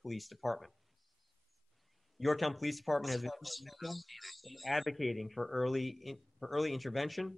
Police Department. Yorktown Police Department has been advocating for early, in, for early intervention,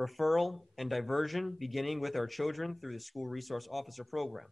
referral, and diversion, beginning with our children through the School Resource Officer Program.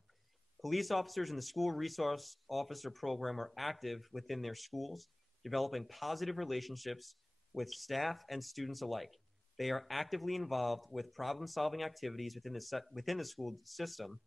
Police officers in the School Resource Officer Program are active within their schools, developing positive relationships with staff and students alike. They are actively involved with problem solving activities within the, within the school system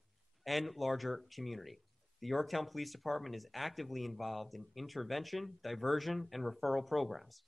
and larger community. The Yorktown Police Department is actively involved in intervention, diversion, and referral programs.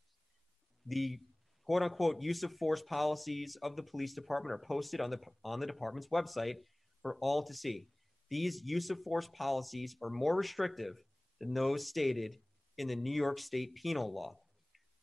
The quote unquote use of force policies of the police department are posted on the, on the department's website for all to see. These use of force policies are more restrictive than those stated in the New York State penal law.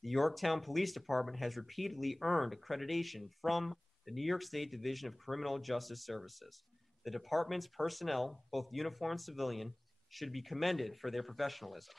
The Yorktown Police Department has repeatedly earned accreditation from the New York State Division of Criminal Justice Services. The department's personnel, both uniform and civilian, should be commended for their professionalism.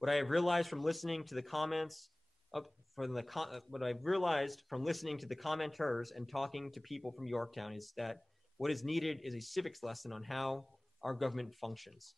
What I have realized from listening to the comments from the what I've realized from listening to the commenters and talking to people from Yorktown is that what is needed is a civics lesson on how our government functions.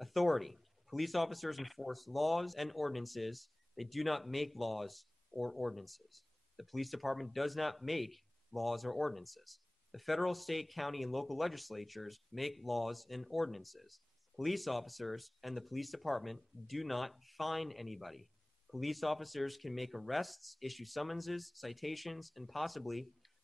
Authority. Police officers enforce laws and ordinances. They do not make laws or ordinances. The police department does not make laws or ordinances. The federal, state, county, and local legislatures make laws and ordinances. Police officers and the police department do not fine anybody. Police officers can make arrests, issue summonses, citations, and possibly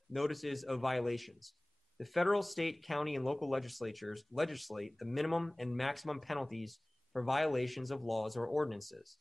notices of violations. The federal, state, county, and local legislatures legislate the minimum and maximum penalties for violations of laws or ordinances.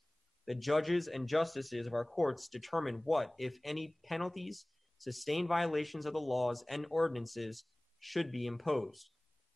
The judges and justices of our courts determine what, if any, penalties, sustained violations of the laws and ordinances should be imposed.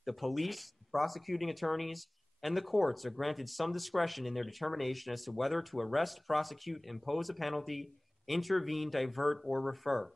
The police, prosecuting attorneys, and the courts are granted some discretion in their determination as to whether to arrest, prosecute, impose a penalty, intervene, divert, or refer.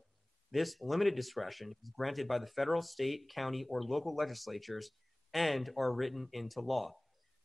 This limited discretion is granted by the federal, state, county, or local legislatures and are written into law.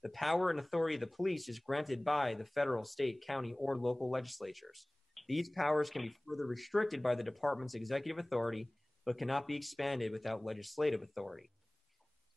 The power and authority of the police is granted by the federal, state, county, or local legislatures. These powers can be further restricted by the department's executive authority, but cannot be expanded without legislative authority.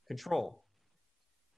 Control.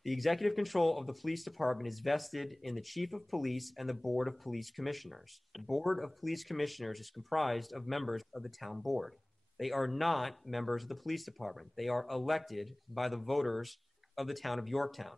The executive control of the police department is vested in the chief of police and the board of police commissioners. The board of police commissioners is comprised of members of the town board. They are not members of the police department. They are elected by the voters of the town of Yorktown.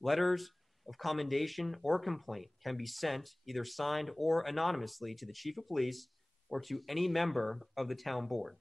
Letters of commendation or complaint can be sent, either signed or anonymously, to the chief of police or to any member of the town board.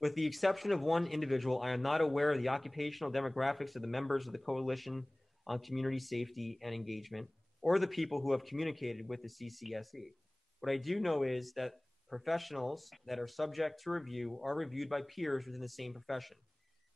With the exception of one individual, I am not aware of the occupational demographics of the members of the Coalition on Community Safety and Engagement or the people who have communicated with the CCSE. What I do know is that professionals that are subject to review are reviewed by peers within the same profession.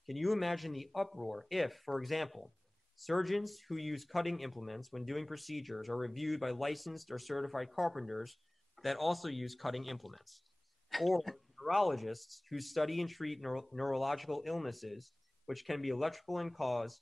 Can you imagine the uproar if, for example, surgeons who use cutting implements when doing procedures are reviewed by licensed or certified carpenters that also use cutting implements? Or neurologists who study and treat neuro- neurological illnesses, which can be electrical in cause,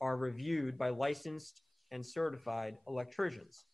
are reviewed by licensed and certified electricians.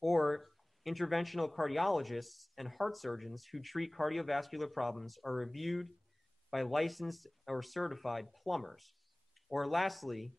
Or interventional cardiologists and heart surgeons who treat cardiovascular problems are reviewed by licensed or certified plumbers. Or lastly,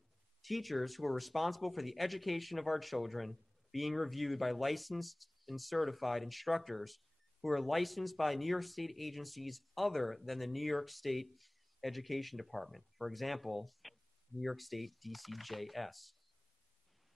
teachers who are responsible for the education of our children being reviewed by licensed and certified instructors who are licensed by New York State agencies other than the New York State Education Department. For example, New York State DCJS.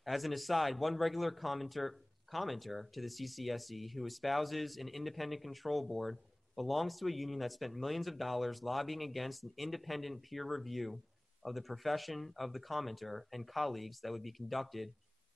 As an aside, one regular commenter, commenter to the CCSE who espouses an independent control board belongs to a union that spent millions of dollars lobbying against an independent peer review of the profession of the commenter and colleagues that would be conducted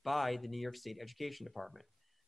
by the New York State Education Department.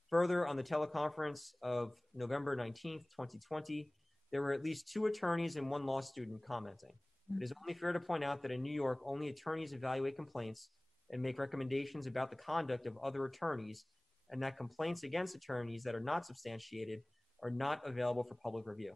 Further, on the teleconference of November 19th, 2020, there were at least two attorneys and one law student commenting. It is only fair to point out that in New York, only attorneys evaluate complaints and make recommendations about the conduct of other attorneys, and that complaints against attorneys that are not substantiated are not available for public review.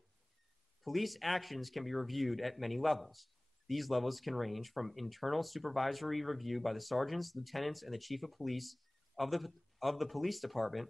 Police actions can be reviewed at many levels. These levels can range from internal supervisory review by the sergeants, lieutenants, and the chief of police of the, of the police department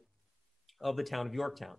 of the town of Yorktown.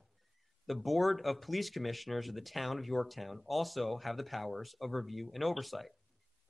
The Board of Police Commissioners of the town of Yorktown also have the powers of review and oversight.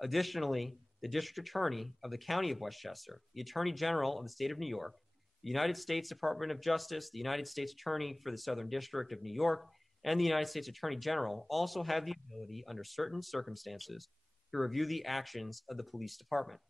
Additionally, the District Attorney of the County of Westchester, the Attorney General of the State of New York, the United States Department of Justice, the United States Attorney for the Southern District of New York, and the United States Attorney General also have the ability, under certain circumstances, to review the actions of the police department.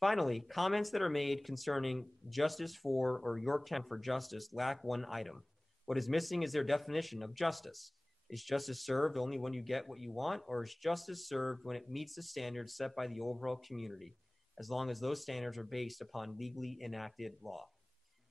Finally, comments that are made concerning Justice for or Yorktown for Justice lack one item. What is missing is their definition of justice. Is justice served only when you get what you want, or is justice served when it meets the standards set by the overall community, as long as those standards are based upon legally enacted law?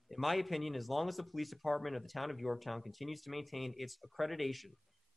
In my opinion, as long as the police department of the town of Yorktown continues to maintain its accreditation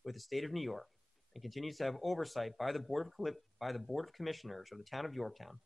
with the state of New York and continues to have oversight by the board of by the board of commissioners of the town of Yorktown,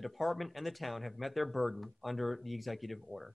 the department and the town have met their burden under the executive order.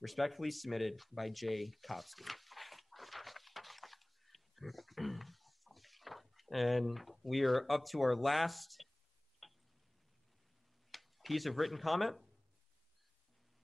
Respectfully submitted by Jay Kopstein. and we are up to our last piece of written comment.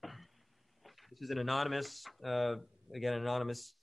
This is an anonymous, uh, again, anonymous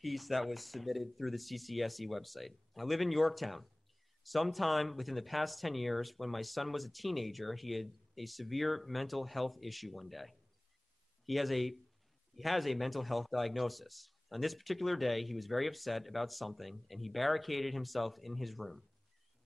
piece that was submitted through the CCSE website. I live in Yorktown. Sometime within the past 10 years, when my son was a teenager, he had a severe mental health issue one day. He has a he has a mental health diagnosis. On this particular day, he was very upset about something and he barricaded himself in his room.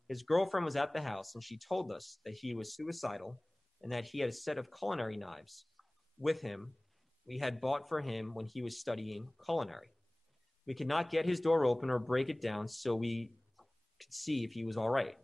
His girlfriend was at the house and she told us that he was suicidal and that he had a set of culinary knives with him we had bought for him when he was studying culinary. We could not get his door open or break it down so we could see if he was all right.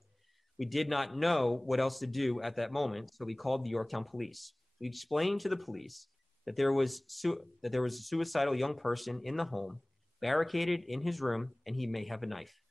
We did not know what else to do at that moment, so we called the Yorktown police. We explained to the police that there was su- that there was a suicidal young person in the home, barricaded in his room, and he may have a knife.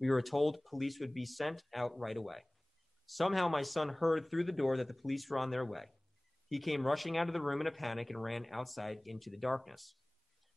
We were told police would be sent out right away. Somehow, my son heard through the door that the police were on their way. He came rushing out of the room in a panic and ran outside into the darkness.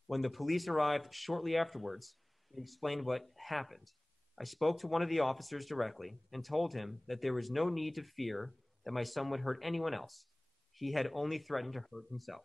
When the police arrived shortly afterwards, he explained what happened. I spoke to one of the officers directly and told him that there was no need to fear that my son would hurt anyone else. He had only threatened to hurt himself.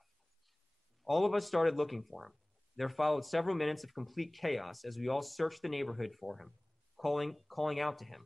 All of us started looking for him. There followed several minutes of complete chaos as we all searched the neighborhood for him, calling, calling out to him.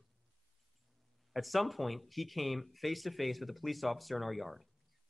At some point, he came face to face with a police officer in our yard.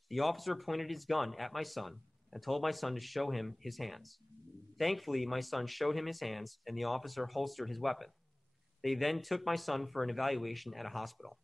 The officer pointed his gun at my son and told my son to show him his hands. Thankfully, my son showed him his hands and the officer holstered his weapon. They then took my son for an evaluation at a hospital.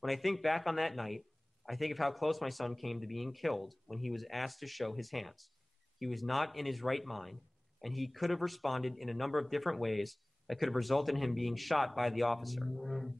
When I think back on that night, I think of how close my son came to being killed when he was asked to show his hands. He was not in his right mind, and he could have responded in a number of different ways that could have resulted in him being shot by the officer.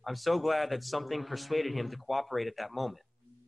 I'm so glad that something persuaded him to cooperate at that moment.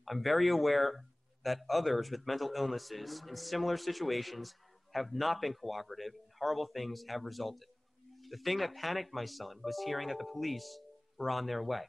I'm very aware that others with mental illnesses in similar situations have not been cooperative and horrible things have resulted. The thing that panicked my son was hearing that the police were on their way.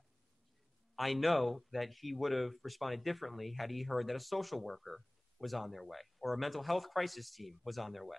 I know that he would have responded differently had he heard that a social worker was on their way or a mental health crisis team was on their way.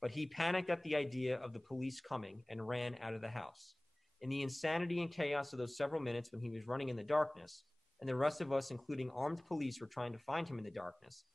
But he panicked at the idea of the police coming and ran out of the house. In the insanity and chaos of those several minutes when he was running in the darkness, and the rest of us, including armed police, were trying to find him in the darkness,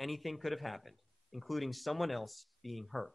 anything could have happened, including someone else being hurt.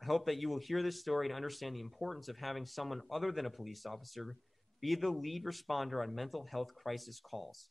I hope that you will hear this story and understand the importance of having someone other than a police officer be the lead responder on mental health crisis calls.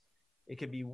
It could be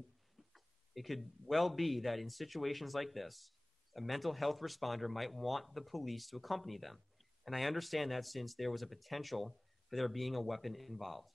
it could well be that in situations like this, a mental health responder might want the police to accompany them. And I understand that since there was a potential for there being a weapon involved.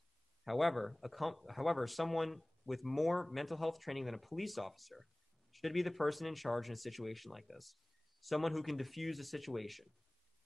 However, com- however, someone with more mental health training than a police officer should be the person in charge in a situation like this. Someone who can diffuse a situation.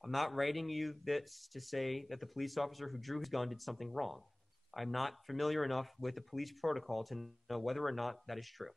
I'm not writing you this to say that the police officer who drew his gun did something wrong. I'm not familiar enough with the police protocol to know whether or not that is true.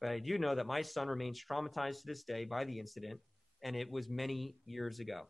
But I do know that my son remains traumatized to this day by the incident, and it was many years ago.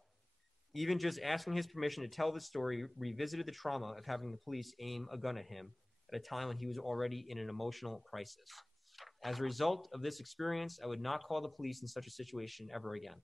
Even just asking his permission to tell the story revisited the trauma of having the police aim a gun at him at a time when he was already in an emotional crisis. As a result of this experience, I would not call the police in such a situation ever again.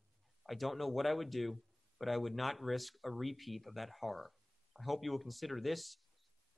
I don't know what I would do, but I would not risk a repeat of that horror. I hope you will consider this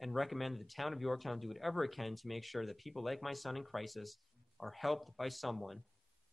and recommend that the town of Yorktown do whatever it can to make sure that people like my son in crisis are helped by someone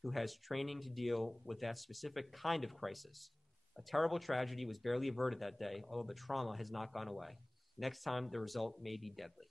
who has training to deal with that specific kind of crisis. A terrible tragedy was barely averted that day, although the trauma has not gone away. Next time, the result may be deadly.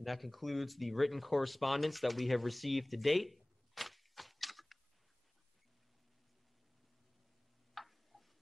And that concludes the written correspondence that we have received to date.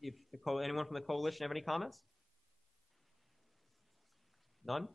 If the co- anyone from the coalition have any comments? None?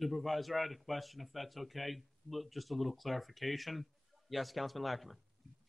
Supervisor, I had a question, if that's okay. Look, Just a little clarification. Yes, Councilman Lachman.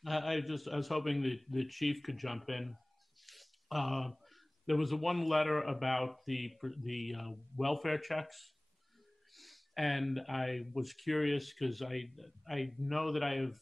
I, I just, I was hoping the, the chief could jump in. Uh, There was a one letter about the, the uh, welfare checks. And I was curious because I, I know that I have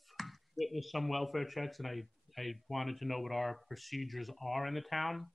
witnessed some welfare checks and I, I wanted to know what our procedures are in the town.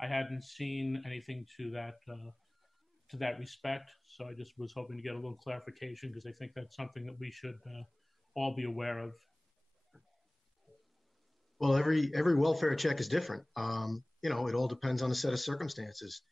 I hadn't seen anything to that, uh, to that respect. So I just was hoping to get a little clarification because I think that's something that we should uh, all be aware of. Well, every every welfare check is different. Um, you know, it all depends on a set of circumstances.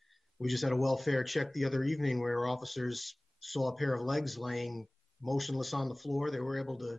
We just had a welfare check the other evening where officers saw a pair of legs laying motionless on the floor. They were able to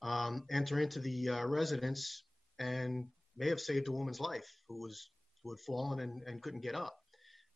um, enter into the uh, residence and may have saved a woman's life who was who had fallen and, and couldn't get up.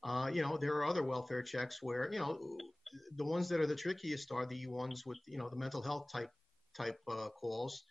Uh, you know, there are other welfare checks where you know the ones that are the trickiest are the ones with you know the mental health type type uh, calls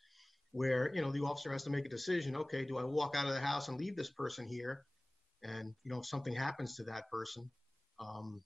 where you know the officer has to make a decision okay do i walk out of the house and leave this person here and you know if something happens to that person um,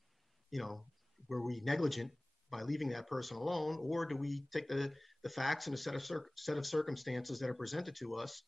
you know were we negligent by leaving that person alone, or do we take the, the facts and a set of cir- set of circumstances that are presented to us,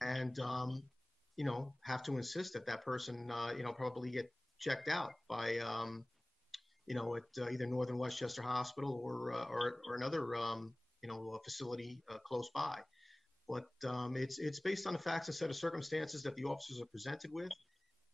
and um, you know have to insist that that person uh, you know probably get checked out by um, you know at uh, either Northern Westchester Hospital or uh, or, or another um, you know facility uh, close by. But um, it's it's based on the facts and set of circumstances that the officers are presented with,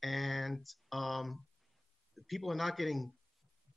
and um, people are not getting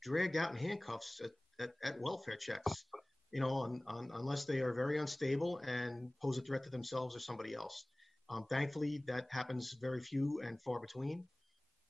dragged out in handcuffs at, at, at welfare checks, you know, on, on, unless they are very unstable and pose a threat to themselves or somebody else. Um, thankfully, that happens very few and far between.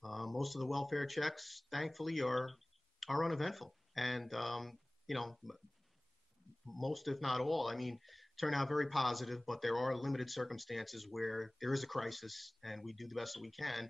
Uh, most of the welfare checks, thankfully, are are uneventful, and um, you know, most, if not all, I mean, turn out very positive. But there are limited circumstances where there is a crisis, and we do the best that we can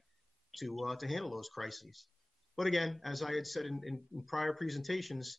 to uh, to handle those crises. But again, as I had said in, in, in prior presentations,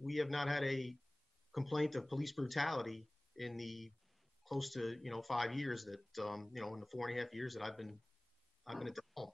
we have not had a complaint of police brutality in the close to you know five years that um, you know in the four and a half years that I've been I've been at the home.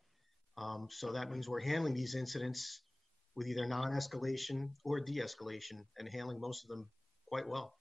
Um, so that means we're handling these incidents with either non-escalation or de-escalation, and handling most of them quite well.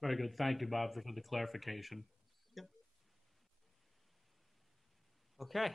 Very good. Thank you, Bob, for the clarification. Yep. Okay.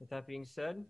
With that being said,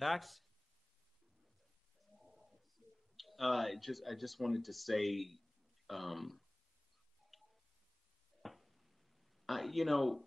Dax. Uh, just I just wanted to say, um, I you know,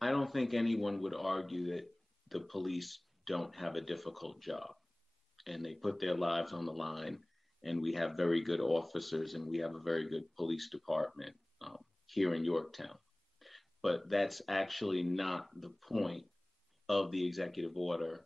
I don't think anyone would argue that the police don't have a difficult job, and they put their lives on the line, and we have very good officers, and we have a very good police department um, here in Yorktown. But that's actually not the point of the executive order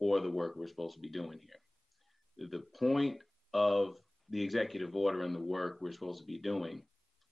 or the work we're supposed to be doing here. The point of the executive order and the work we're supposed to be doing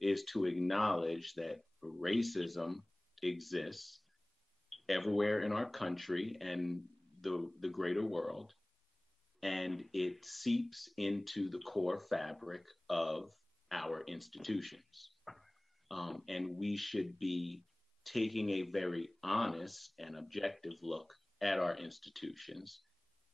is to acknowledge that racism exists everywhere in our country and the, the greater world, and it seeps into the core fabric of our institutions. Um, and we should be taking a very honest and objective look at our institutions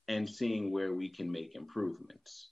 and seeing where we can make improvements.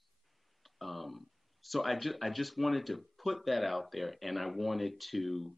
Um, so I just I just wanted to put that out there, and I wanted to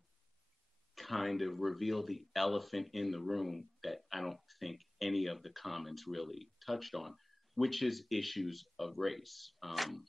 kind of reveal the elephant in the room that I don't think any of the comments really touched on, which is issues of race. Um,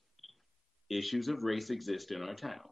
issues of race exist in our town,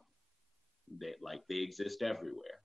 they, like they exist everywhere.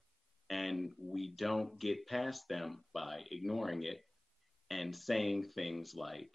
And we don't get past them by ignoring it and saying things like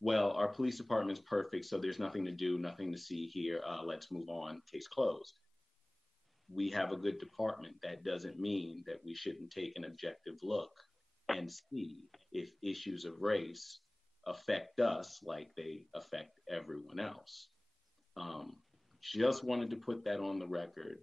well our police department's perfect so there's nothing to do nothing to see here uh, let's move on case closed. We have a good department. That doesn't mean that we shouldn't take an objective look and see if issues of race affect us like they affect everyone else. Um, just wanted to put that on the record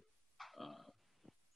uh,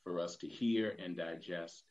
for us to hear and digest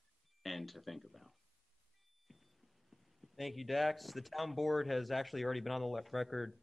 and to think about. Thank you, Dax. The town board has actually already been on the left record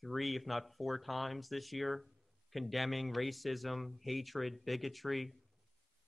three, if not four times this year, condemning racism, hatred, bigotry.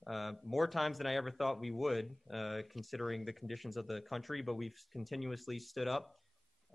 Uh, more times than I ever thought we would, uh, considering the conditions of the country, but we've continuously stood up,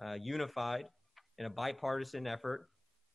uh, unified in a bipartisan effort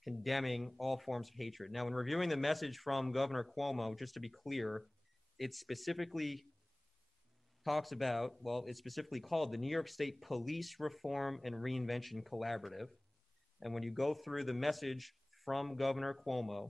condemning all forms of hatred. Now, in reviewing the message from Governor Cuomo, just to be clear, it specifically talks about, well, it's specifically called the New York State Police Reform and Reinvention Collaborative. And when you go through the message from Governor Cuomo,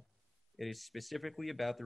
it is specifically about the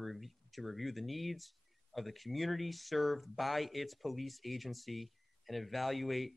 to review the needs of the community served by its police agency and evaluate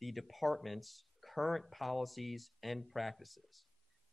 the department's current policies and practices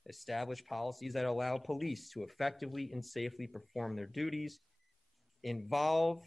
establish policies that allow police to effectively and safely perform their duties, involve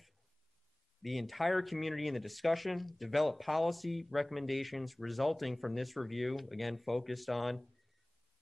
the entire community in the discussion, develop policy recommendations resulting from this review, again, focused on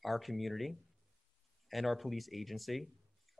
our community and our police agency,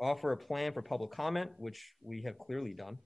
offer a plan for public comment, which we have clearly done,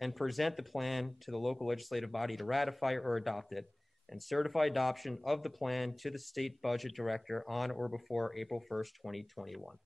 and present the plan to the local legislative body to ratify or adopt it and certify adoption of the plan to the state budget director on or before April 1st, 2021.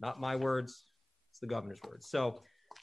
Not my words, it's the governor's words. So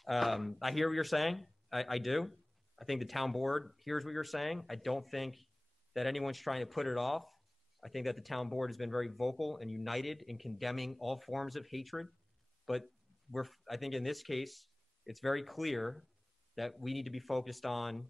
um, I hear what you're saying. I, I do. I think the town board hears what you're saying. I don't think that anyone's trying to put it off. I think that the town board has been very vocal and united in condemning all forms of hatred. But we're, I think in this case, it's very clear that we need to be focused on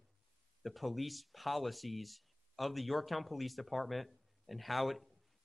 the police policies of the Yorktown Police Department and how it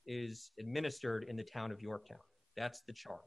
is administered in the town of Yorktown. That's the charge.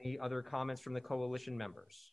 Any other comments from the coalition members?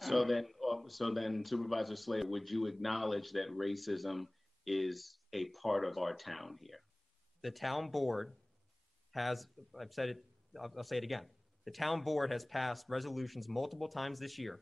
So then, uh, so then Supervisor Slater, would you acknowledge that racism is a part of our town here? The town board has, I've said it, I'll, I'll say it again. The town board has passed resolutions multiple times this year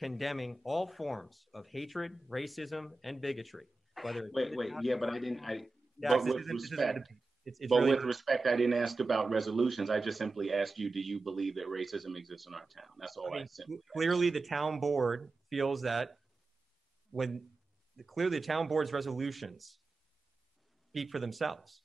condemning all forms of hatred, racism, and bigotry. Whether it's Wait, wait, yeah, but I didn't, I, Yeah, but with isn't- this isn't a respect. It's, it's but really, with respect, I didn't ask about resolutions. I just simply asked you, do you believe that racism exists in our town? That's all I I mean, simply. asked. clearly the town board feels that when clearly the town board's resolutions speak for themselves.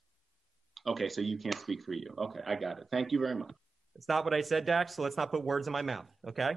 Okay, so you can't speak for you. Okay, I got it. Thank you very much. It's not what I said, Dax, so let's not put words in my mouth, okay?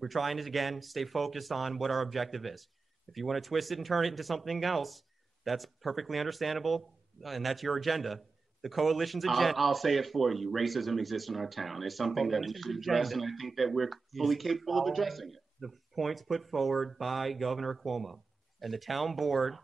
We're trying to, again, stay focused on what our objective is. If you want to twist it and turn it into something else, that's perfectly understandable, uh, and that's your agenda. The coalition's I'll, agenda, I'll say it for you. Racism exists in our town. It's something that we should address, and I think that we're fully capable of addressing it. the points put forward by Governor Cuomo and the town board,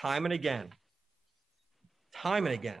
time and again, time and again,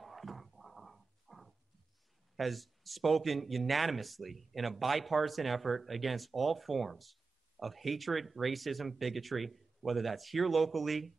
has spoken unanimously in a bipartisan effort against all forms of hatred, racism, bigotry, whether that's here locally,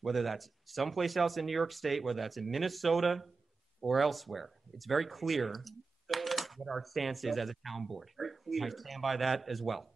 whether that's someplace else in New York State, whether that's in Minnesota or elsewhere. It's very clear what our stance is as a town board. I stand by that as well.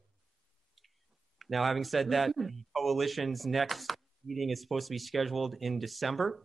Now, having said that, the coalition's next meeting is supposed to be scheduled in December.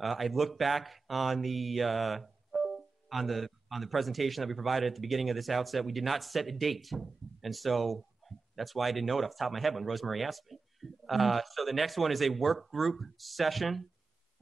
Uh, I looked back on the uh, on the on the presentation that we provided at the beginning of this outset. We did not set a date, and so that's why I didn't know it off the top of my head when Rosemary asked me. Uh, so the next one is a work group session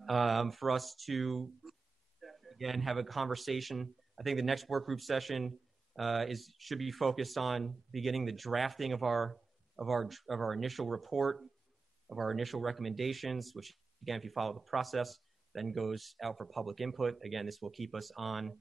um, for us to again have a conversation. I think the next work group session uh, is should be focused on beginning the drafting of our of our of our initial report, of our initial recommendations, which again, if you follow the process, then goes out for public input. Again, this will keep us on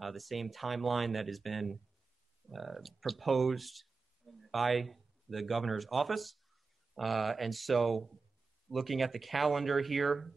uh, the same timeline that has been uh, proposed by the governor's office. Uh, and so, looking at the calendar here,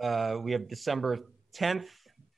uh, we have December 10th,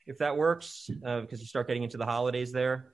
if that works, uh, because you start getting into the holidays there.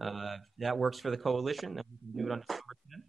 Uh, that works for the coalition. Do it on December 10th.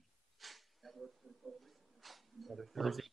Thursday.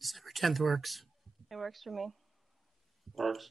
December 10th works. It works for me. Works.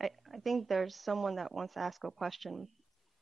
I, I think there's someone that wants to ask a question,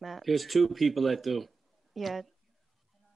Matt. There's two people that do. Yeah,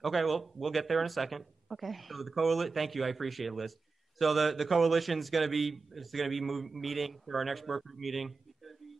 Okay, well, we'll get there in a second. okay. So the coalition, thank you, I appreciate it, Liz. So the the coalition's going to be is going to be move, meeting for our next work group meeting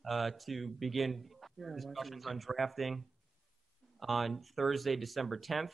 uh, to begin discussions on drafting on Thursday, December 10th.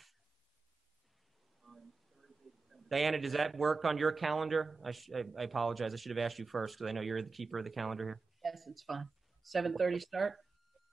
Diana, does that work on your calendar? I, sh- I, I apologize. I should have asked you first because I know you're the keeper of the calendar here. Yes, it's fine. Seven thirty start.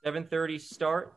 7:30 start,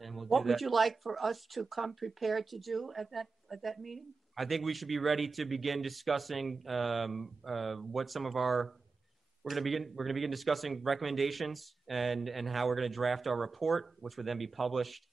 and we'll What do would you like for us to come prepared to do at that, at that meeting? I think we should be ready to begin discussing um, uh, what some of our we're going to begin we're going to begin discussing recommendations and and how we're going to draft our report, which would then be published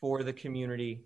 for the community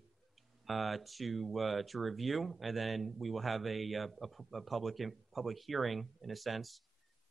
to uh, to review, and then we will have a, a, a pu- a public public hearing in a sense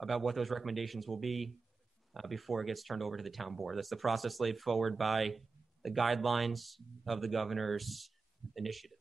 about what those recommendations will be uh, before it gets turned over to the town board. That's the process laid forward by the guidelines of the governor's initiative.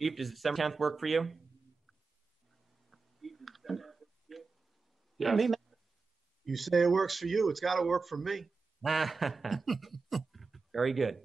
Chief, does December 10th work for you? Yeah. Me, You say it works for you, it's got to work for me. Very good.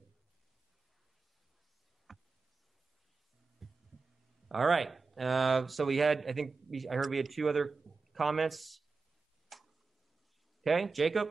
All right. Uh, so we had, I think, we, I heard we had two other comments. Okay, Jacob.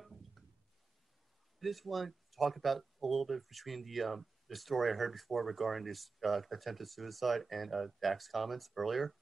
just want to talk about a little bit between the um, the story I heard before regarding this uh, attempted suicide and uh, Dax's comments earlier.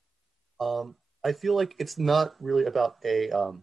Um, I feel like it's not really about a um,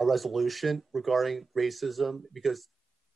a resolution regarding racism because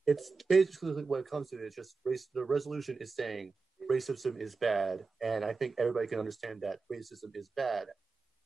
it's basically what it comes to. It's just race. The resolution is saying racism is bad, and I think everybody can understand that racism is bad.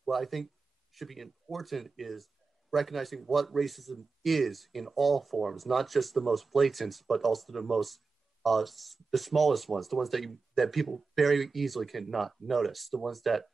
What I think should be important is recognizing what racism is in all forms, not just the most blatant, but also the most uh, the smallest ones, the ones that you that people very easily cannot notice, the ones that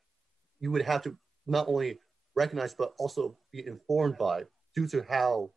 you would have to not only recognize but also be informed by due to how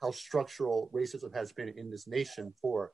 how structural racism has been in this nation for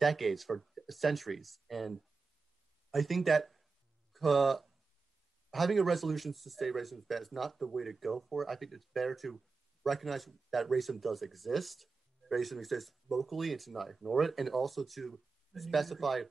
decades, for centuries, and I think that uh, having a resolution to say racism is bad is not the way to go for it. I think it's better to recognize that racism does exist, racism exists locally, and to not ignore it, and also to specify,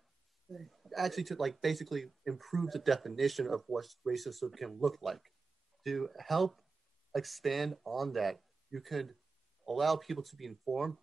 actually, to like basically improve the definition of what racism can look like. To help expand on that, you could allow people to be informed.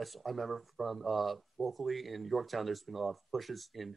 As I remember from uh, locally in Yorktown, there's been a lot of pushes in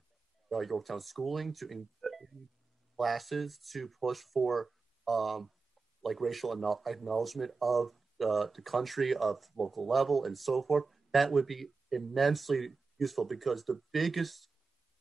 uh, Yorktown schooling to in, classes to push for um, like racial acknowledgement of the, the country of local level and so forth, that would be immensely useful because the biggest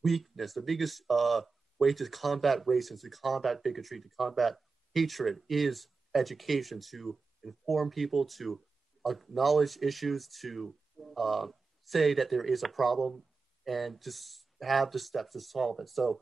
weakness, the biggest uh, way to combat racism, to combat bigotry, to combat hatred is education, to inform people, to acknowledge issues, to uh, say that there is a problem, and just have the steps to solve it. So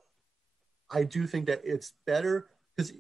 I do think that it's better because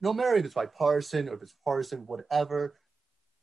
no matter if it's bipartisan or if it's partisan, whatever,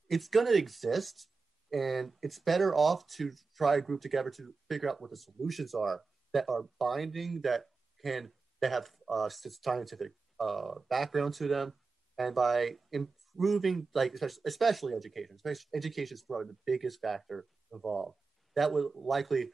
it's going to exist. And it's better off to try a group together to figure out what the solutions are that are binding, that can, that have uh, scientific uh, background to them. And by improving, like, especially, especially education, especially education is probably the biggest factor involved. That would likely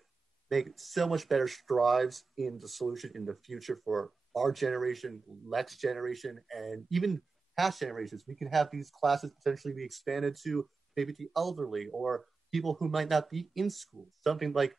make so much better strides in the solution in the future for our generation, next generation, and even past generations. We can have these classes potentially be expanded to maybe the elderly or people who might not be in school. Something like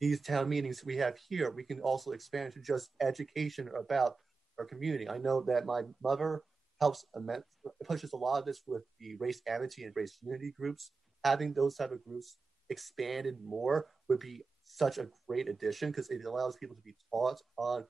these town meetings we have here, we can also expand to just education about our community. I know that my mother helps immense, pushes a lot of this with the race amity and race unity groups. Having those type of groups expanded more would be such a great addition because it allows people to be taught on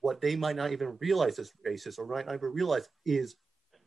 what they might not even realize is racist or might not even realize is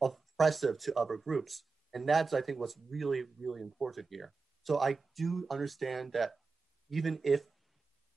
oppressive to other groups. And that's, I think, what's really, really important here. So I do understand that even if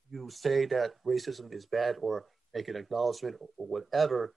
you say that racism is bad or make an acknowledgement or whatever,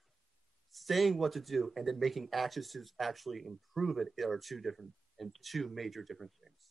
saying what to do and then making actions to actually improve it are two different and two major different things.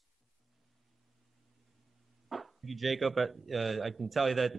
Thank you, Jacob. Uh, I can tell you that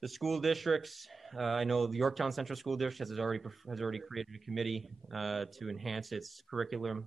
the school districts uh, I know the Yorktown Central School District has already has already created a committee uh, to enhance its curriculum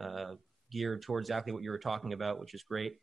uh, geared towards exactly what you were talking about, which is great.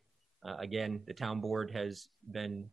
Uh, again, the town board has been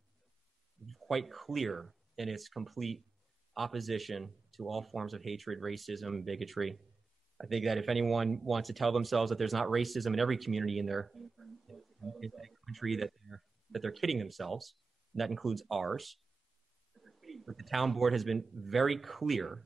quite clear in its complete opposition to all forms of hatred, racism, bigotry. I think that if anyone wants to tell themselves that there's not racism in every community in their in country, that they're that they're kidding themselves. And that includes ours but the town board has been very clear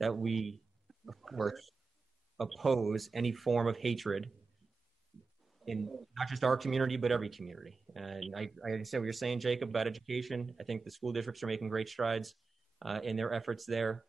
that we, of course, oppose any form of hatred in not just our community, but every community. And I, I said what you're saying, Jacob, about education. I think the school districts are making great strides in their efforts there.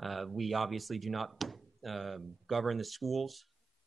Uh, we obviously do not um, govern the schools.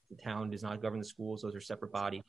The town does not govern the schools. Those are separate bodies,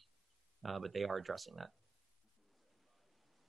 uh, but they are addressing that.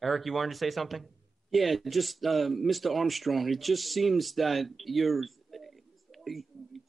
Eric, you wanted to say something? Yeah, just uh, Mr. Armstrong. It just seems that you're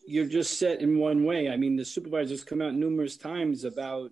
you're just set in one way. I mean, the supervisors come out numerous times about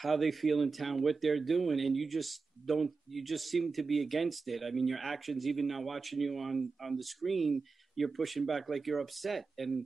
how they feel in town, what they're doing, and you just don't. You just seem to be against it. I mean, your actions, even now watching you on on the screen, you're pushing back like you're upset, and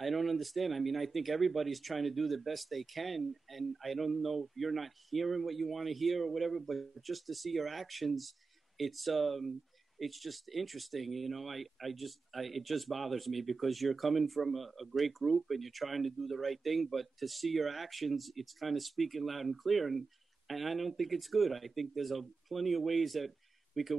I don't understand. I mean, I think everybody's trying to do the best they can, and I don't know if you're not hearing what you want to hear or whatever, but just to see your actions it's um it's just interesting you know i i just I, it just bothers me because you're coming from a, a, great group and you're trying to do the right thing but to see your actions it's kind of speaking loud and clear and and i don't think it's good i think there's a plenty of ways that we could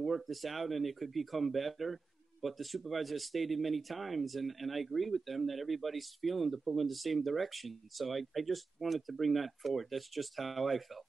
work this out and it could become better but the supervisor has stated many times, and, and I agree with them that everybody's feeling to pull in the same direction. So I, I just wanted to bring that forward. That's just how I felt.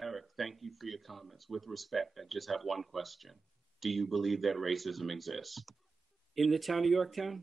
Eric, thank you for your comments. With respect, I just have one question. Do you believe that racism exists? In the town of Yorktown?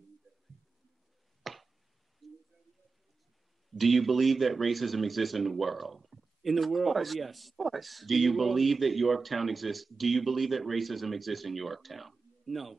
Do you believe that racism exists in the world? In the world, course. yes. Of course. Do you In the world- believe that Yorktown exists? Do you believe that racism exists in Yorktown? No.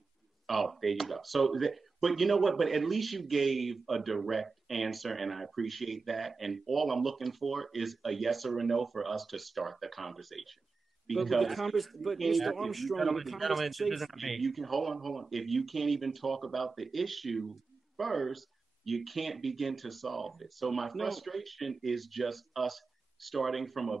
Oh, there you go. So, th- but you know what? But at least you gave a direct answer, and I appreciate that. And all I'm looking for is a yes or a no for us to start the conversation. But, Because but, the convers- but you- Mr. Armstrong, Gentlemen, the gentlemen, this conversation, isn't a me. you can hold on, hold on. If you can't even talk about the issue first, you can't begin to solve it. So my No. frustration is just us starting from a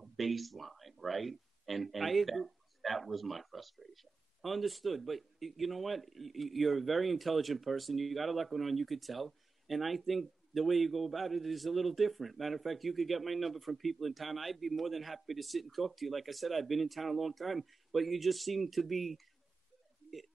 baseline, right? And and I that, that was my frustration. Understood, but you know what? Y- y- You're a very intelligent person. You got a lot going on. You could tell, and I think the way you go about it is a little different. Matter of fact, you could get my number from people in town. I'd be more than happy to sit and talk to you. Like I said, I've been in town a long time, but you just seem to be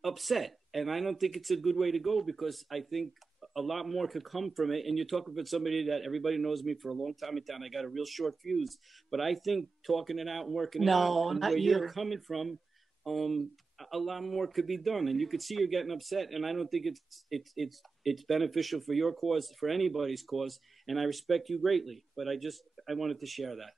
upset, and I don't think it's a good way to go because I think a lot more could come from it. And you're talking about somebody that everybody knows me for a long time in town. I got a real short fuse, but I think talking it out and working it out and where you. you're coming from, um, a- a lot more could be done. And you could see you're getting upset, and I don't think it's it's it's it's beneficial for your cause, for anybody's cause. And I respect you greatly, but I just I wanted to share that.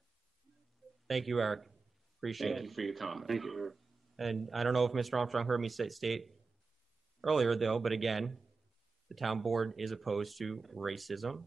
Thank you, Eric. Appreciate Thank it. you for your comment. Thank you. Eric. And I don't know if Mr. Armstrong heard me say, state earlier, though, but again, the town board is opposed to racism,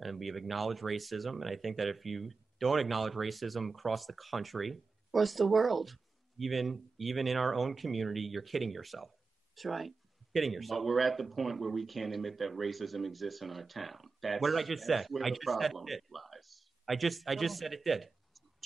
and we have acknowledged racism. And I think that if you don't acknowledge racism across the country, Across the world. Even even in our own community, you're kidding yourself. That's right. Kidding yourself. But we're at the point where we can't admit that racism exists in our town. That's, What did I just say? I just said it did. lies. I just I just said it did.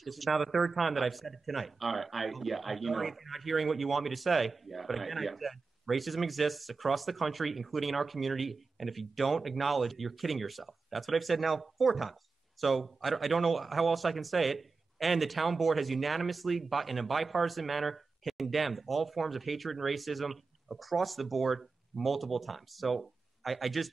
This is now the third time that I've said it tonight. All right, I yeah, I I'm you know if you're not hearing what you want me to say. yeah, But again, I yeah. said racism exists across the country, including in our community. And if you don't acknowledge, it, you're kidding yourself. That's what I've said now four times. So I don't, I don't know how else I can say it. And the town board has unanimously, in a bipartisan manner, condemned all forms of hatred and racism across the board multiple times. So I, I just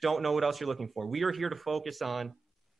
don't know what else you're looking for. We are here to focus on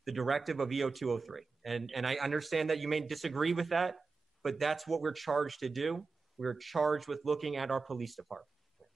the directive of EO 203. And, and I understand that you may disagree with that, but that's what we're charged to do. We're charged with looking at our police department.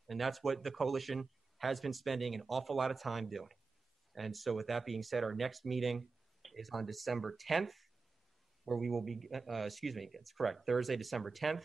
And that's what the coalition has been spending an awful lot of time doing. And so, with that being said, our next meeting is on December 10th, where we will be, uh, excuse me, it's correct, Thursday, December 10th,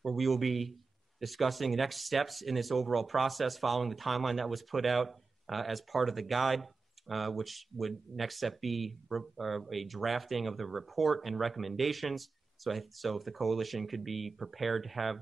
where we will be discussing the next steps in this overall process following the timeline that was put out uh, as part of the guide, uh, which would next step be re- uh, a drafting of the report and recommendations. So, I, so if the coalition could be prepared to have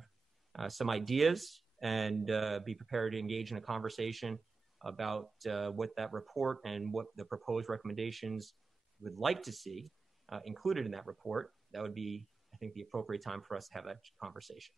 uh, some ideas and uh, be prepared to engage in a conversation about uh, what that report and what the proposed recommendations would like to see uh, Uh, included in that report, that would be, I think, the appropriate time for us to have that conversation.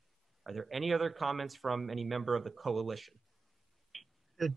Are there any other comments from any member of the coalition? Good.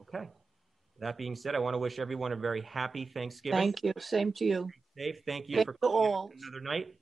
Okay. That being said, I want to wish everyone a very happy Thanksgiving. Thank you. Same to you. Dave, thank you Thank for you coming all. another night.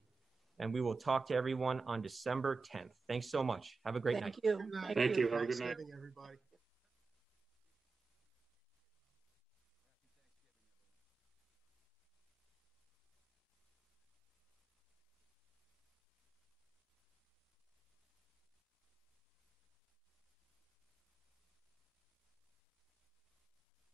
And we will talk to everyone on December 10th. Thanks so much. Have a great night. Thank you. Night. Thank you. Have a good night. Thanksgiving, everybody.